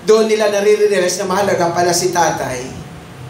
doon nila nare-realize na mahalaga pala si tatay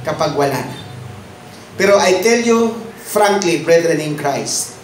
kapag wala na. Pero I tell you, frankly, brethren in Christ,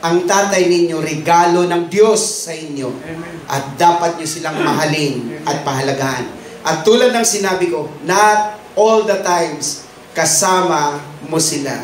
ang tatay ninyo, regalo ng Diyos sa inyo. Amen. At dapat nyo silang mahalin at pahalagahan. At tulad ng sinabi ko, not all the times kasama mo sila.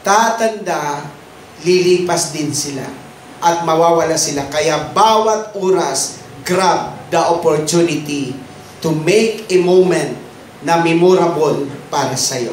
Tatanda, lilipas din sila. At mawawala sila. Kaya bawat oras, grab the opportunity to make a moment na memorable para sa'yo.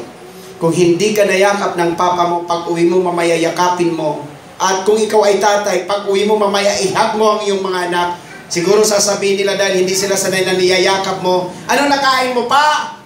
Kung hindi ka nayakap ng papa mo, pag uwi mo mamaya yakapin mo. At kung ikaw ay tatay, pag uwi mo mamaya ihag mo ang iyong mga anak. Siguro sasabihin nila dahil hindi sila sanay na niyayakap mo, ano nakain mo pa?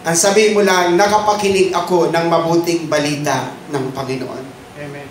Ang sabihin mo lang, nakapakinig ako ng mabuting balita ng Panginoon. Amen.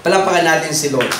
Palampakan natin si Lord.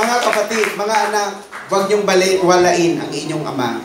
Mga kapatid, mga anak, huwag niyong bali, walain ang inyong ama.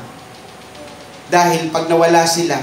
Dahil pag nawala sila,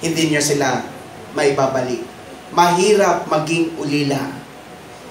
hindi niyo sila maibabalik. Mahirap maging ulila.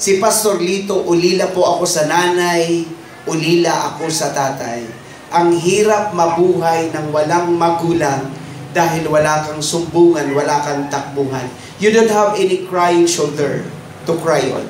Si Pastor Lito, ulila po ako sa nanay, ulila ako sa tatay. Ang hirap mabuhay ng walang magulang dahil wala kang sumbungan, wala kang takbuhan. You don't have any crying shoulder to cry on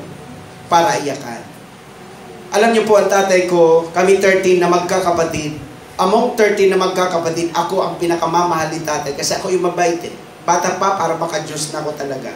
para iyakan. Alam niyo po, ang tatay ko, kami 13 na magkakapatid. Among 13 na magkakapatid, ako ang pinakamamahal ni tatay kasi ako yung mabait eh. Bata pa, para maka-Diyos na ako talaga.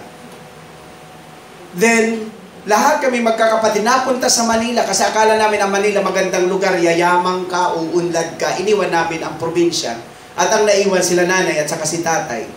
Then, lahat kami magkakapatid napunta sa Manila kasi akala namin ang Manila magandang lugar, yayamang ka, uunlad ka. Iniwan namin ang probinsya at ang naiwan sila nanay at saka si tatay.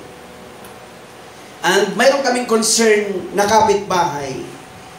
And mayroon kaming concern na kapitbahay.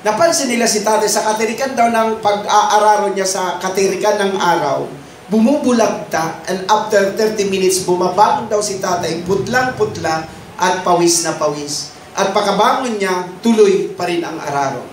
Napansin nila si tatay sa katirikan daw ng pag-aararo niya sa katirikan ng araw. Bumubulagta and after 30 minutes bumabangon daw si tatay, putlang-putla at pawis na pawis. At pagkabangon niya, tuloy pa rin ang araro.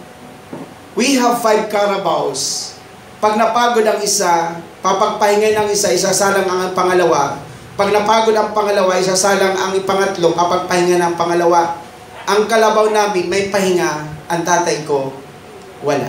We have five carabaos. Pag napagod ang isa, papagpahingay ng isa, isasalang ang pangalawa. Pag napagod ang pangalawa, isasalang ang pangatlo, papagpahinga ng pangalawa. Ang kalabaw namin, may pahinga, ang tatay ko, wala.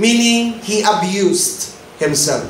Meaning, he abused himself.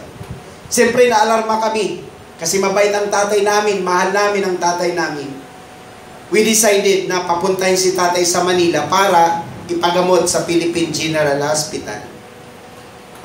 Siyempre, naalarma kami. Kasi mabait ang tatay namin, mahal namin ang tatay namin. We decided na papuntahin si tatay sa Manila para ipagamot sa Philippine General Hospital.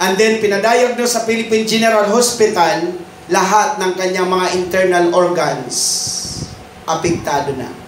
And then, pinadiagnose sa Philippine General Hospital, lahat ng kanyang mga internal organs apektado na.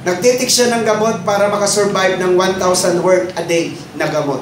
Nagtitik siya ng gamot para makasurvive ng 1,000 worth a day na gamot.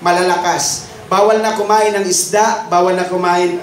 Malalakas. Bawal na kumain ng isda, bawal na kumain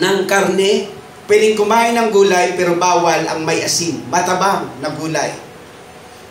ng karne, pwedeng kumain ng gulay pero bawal ang may asin, matabang na gulay.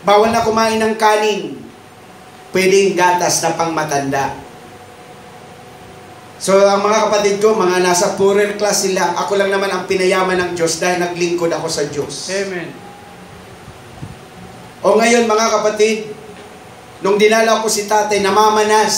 Bawal na kumain ng kanin, pwedeng gatas na pangmatanda. So, ang mga kapatid ko, mga nasa poorer class sila, ako lang naman ang pinayaman ng Diyos dahil naglingkod ako sa Diyos. Amen. O ngayon, mga kapatid, nung dinala ko si tatay, namamanas.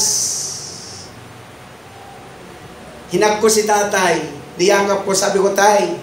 Hinag ko si tatay, niyakap ko, sabi ko, tay,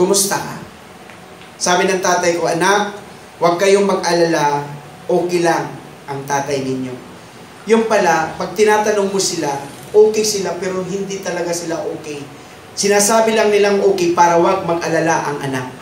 kumusta ka? Sabi ng tatay ko, anak, huwag kayong mag-alala, okay lang ang tatay ninyo. Yung pala, pag tinatanong mo sila, okay sila pero hindi talaga sila okay. Sinasabi lang nilang okay para wag mag-alala ang anak.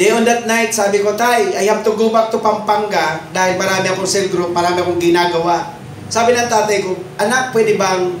Day on that night, sabi ko, Tay, I have to go back to Pampanga dahil marami akong cell group, marami akong ginagawa. Sabi ng tatay ko, anak, pwede bang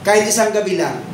kahit isang gabi lang,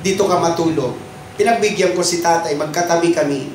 dito ka matulog. Pinagbigyan ko si tatay, magkatabi kami.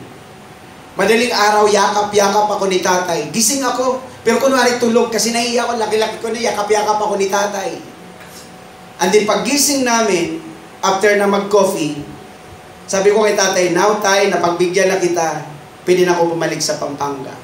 Madaling araw, yakap-yakap ako ni tatay. Gising ako, pero kunwari tulog kasi naiiyak ako, laki-laki ko na, yakap-yakap ako ni tatay. And then paggising namin, after na mag-coffee, sabi ko kay tatay, now tay, napagbigyan na kita, pwede na ako bumalik sa Pampanga.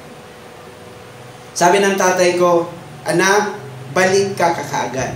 Sabi ng tatay ko, anak, balik ka kakaagad.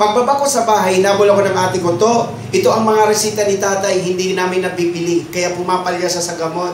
Pagbaba ko sa bahay, nabol ako ng ate ko, to, ito ang mga resita ni tatay, hindi namin nabibili, kaya pumapalya sa gamot.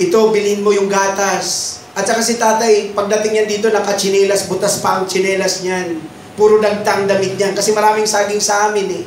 Ito, bilhin mo yung gatas. At saka si tatay, pagdating niyan dito, nakachinelas, butas pa ang chinelas niyan. Puro dagtang damit niyan, kasi maraming saging sa amin eh.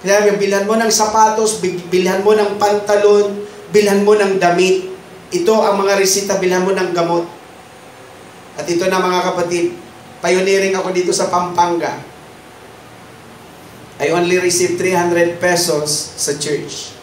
Kaya bilhan mo ng sapatos, bilhan mo ng pantalon, bilhan mo ng damit. Ito ang mga resita, bilhan mo ng gamot. At ito na mga kapatid, pioneering ako dito sa Pampanga. I only received 300 pesos sa church.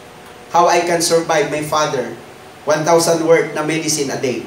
How I can survive my father. 1,000 worth na medicine a day.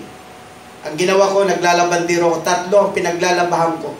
Ang ginawa ko, naglalabandiro ko. Tatlo ang pinaglalabahan ko.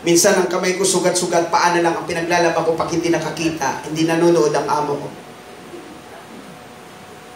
Minsan ang kamay ko sugat-sugat, paano lang ang pinaglalaba ko pag hindi nakakita, hindi nanonood ang amo ko.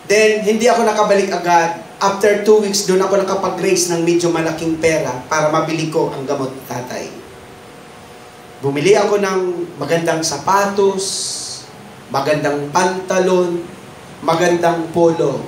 Then, hindi ako nakabalik agad. After two weeks, doon ako nakapag-raise ng medyo malaking pera para mabili ko ang gamot tatay. Bumili ako ng magandang sapatos, magandang pantalon, magandang polo.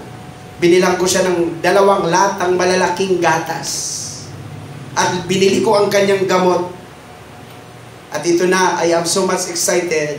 Binilang ko siya ng dalawang latang malalaking gatas. At binili ko ang kanyang gamot. At ito na, I am so much excited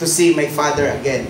to see my father again.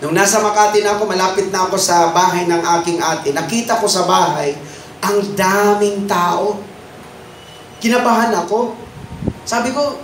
Nung nasa Makati na ako, malapit na ako sa bahay ng aking ate, nakita ko sa bahay, ang daming tao. Kinabahan ako. Sabi ko,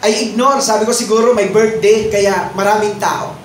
I ignore. Sabi ko siguro may birthday, kaya maraming tao.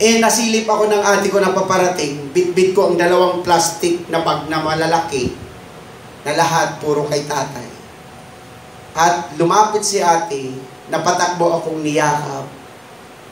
Eh, nasilip ako ng ate ko na paparating. Bitbit ko ang dalawang plastic na bag na malalaki na lahat puro kay tatay. At lumapit si ate, napatakbo akong niyakap.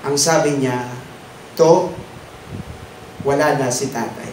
Ang sabi niya, to, wala na si tatay.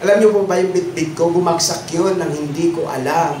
Alam niyo po ba yung bitbit ko, bumagsak yun nang hindi ko alam.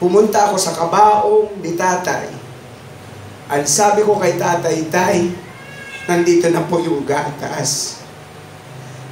Pumunta ako sa kabaong ni tatay. Ang sabi ko kay tatay, tay, nandito na po yung gatas.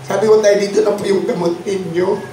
Sabi ko, tay, dito na po yung gamot ninyo.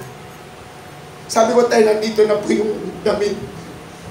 Sabi ko, tay, nandito na po yung damit.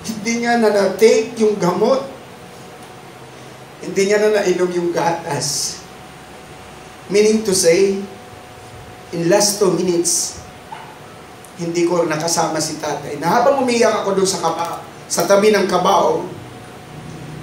Hindi niya na na-take yung gamot. Hindi niya na nainom yung gatas. Meaning to say, in last two minutes, hindi ko nakasama si tatay. Na habang umiyak ako doon sa kaba, sa tabi ng kabao,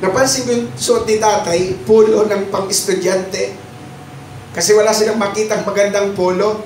napansin ko yung suot ni tatay, polo ng pang-estudyante. Kasi wala silang makitang magandang polo.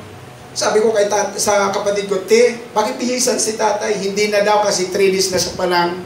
Sabi ko kay tat sa kapatid ko, Te, bakit bihisan si tatay? Hindi na daw kasi 3 days na siya palang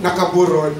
nakaburon.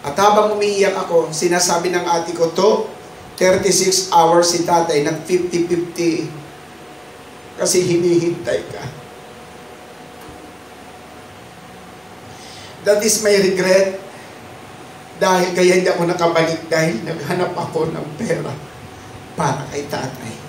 At habang umiiyak ako, sinasabi ng ate ko, to, 36 hours si tatay, nag 50-50 kasi hinihintay ka. That is my regret dahil kaya hindi ako nakabalik dahil naghanap ako ng pera. para kay tatay.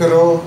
Pero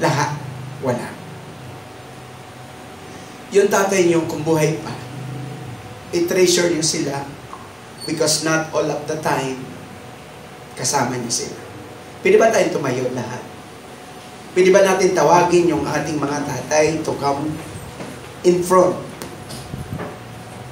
lahat wala. Yung tatay niyo kung buhay pa, i-treasure niyo sila because not all of the time kasama niyo sila. Pwede ba tayong tumayo lahat? Pwede ba natin tawagin yung ating mga tatay to come in front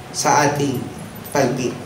sa ating palpit?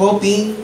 Hoping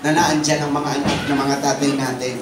na naandyan ang mga anak ng mga tatay natin.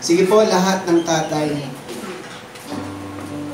Sige po, lahat ng tatay,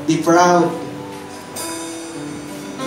be proud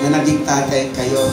na naging tatay kayo.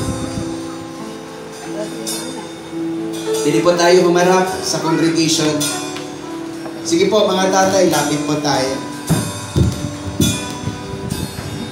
Pili po tayo humarap sa congregation. Sige po, mga tatay, lapit po tayo.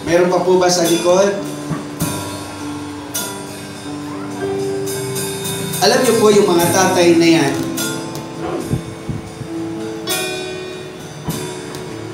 Meron pa po ba sa likod? Alam niyo po yung mga tatay na yan,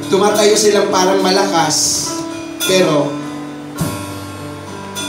tumatayo silang parang malakas, pero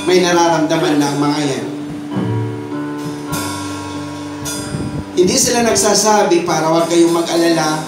may nararamdaman na ang mga yan. Hindi sila nagsasabi para wag kayong mag-alala.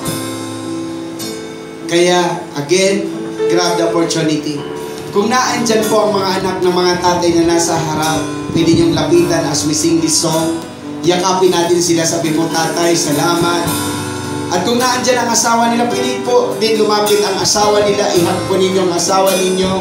Kaya, again, grab the opportunity. Kung naandyan po ang mga anak ng mga tatay na nasa harap, pwede niyong lapitan as we sing this song. Yakapin natin sila, sabi mo, tatay, salamat. At kung naandyan ang asawa nila, pwede po din lumapit ang asawa nila, ihag po ninyo ang asawa ninyo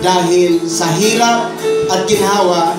dahil sa hirap at ginhawa,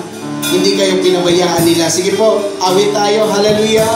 hindi kayo pinabayaan nila. Sige po, awit tayo, hallelujah.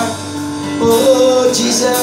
Oh, Jesus.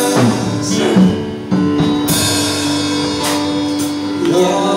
Hallelujah.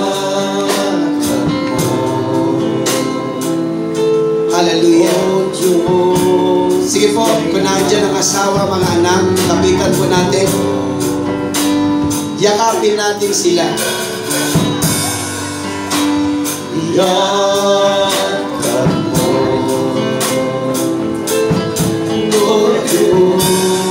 Asawa, mga anak, lapitan po natin. Yakapin natin sila. Yakap mo.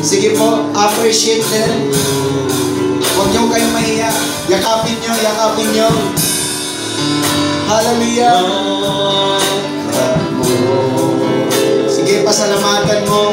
Sige po, appreciate them. Huwag niyo kayong mahiya. Yakapin niyo, yakapin niyo. Hallelujah. Pasalamatan mo.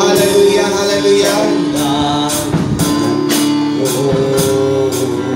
Hallelujah, hallelujah.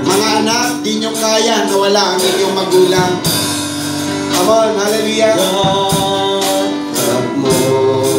Mga anak, di nyo kaya na wala ang inyong magulang. Come on, hallelujah.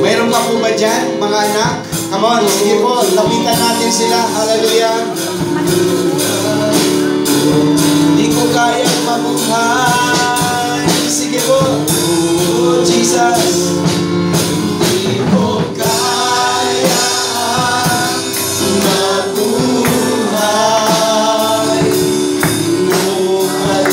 Mayroon pa po ba dyan, mga anak? Come on, sige po, lapitan natin sila. Hallelujah. Di ko kaya mabuhay. Sige po. Oh, Jesus.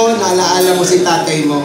Ko, naalaala mo si tatay mo.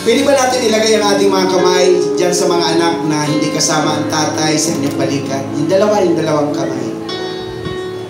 Pwede ba natin ilagay ang ating mga kamay dyan sa mga anak na hindi kasama ang tatay sa inyong balikat? Yung dalawa, yung dalawang kamay.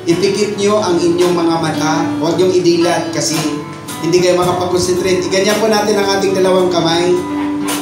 Ipikit nyo ang inyong mga mata. Huwag niyong idilat kasi hindi kayo makapag-concentrate. Iganyan po natin ang ating dalawang kamay.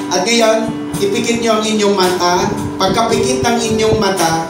At ngayon, ipikit nyo ang inyong mata. Pagkapikit ng inyong mata,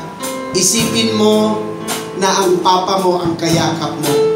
isipin mo na ang papa mo ang kayakap mo.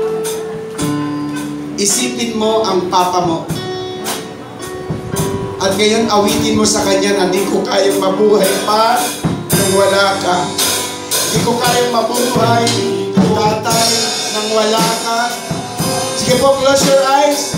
Isipin mo ang papa mo. At ngayon, awitin mo sa kanya na di ko kayang mabuhay pa nang wala ka. Di ko kayang mabuhay, tatay, nang wala ka. Sige po, close your eyes.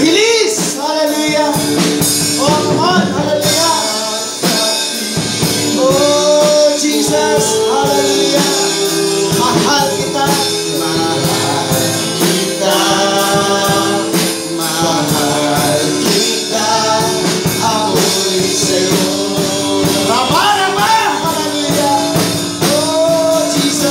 Release! Hallelujah! Oh, come on! Hallelujah! Oh, Jesus!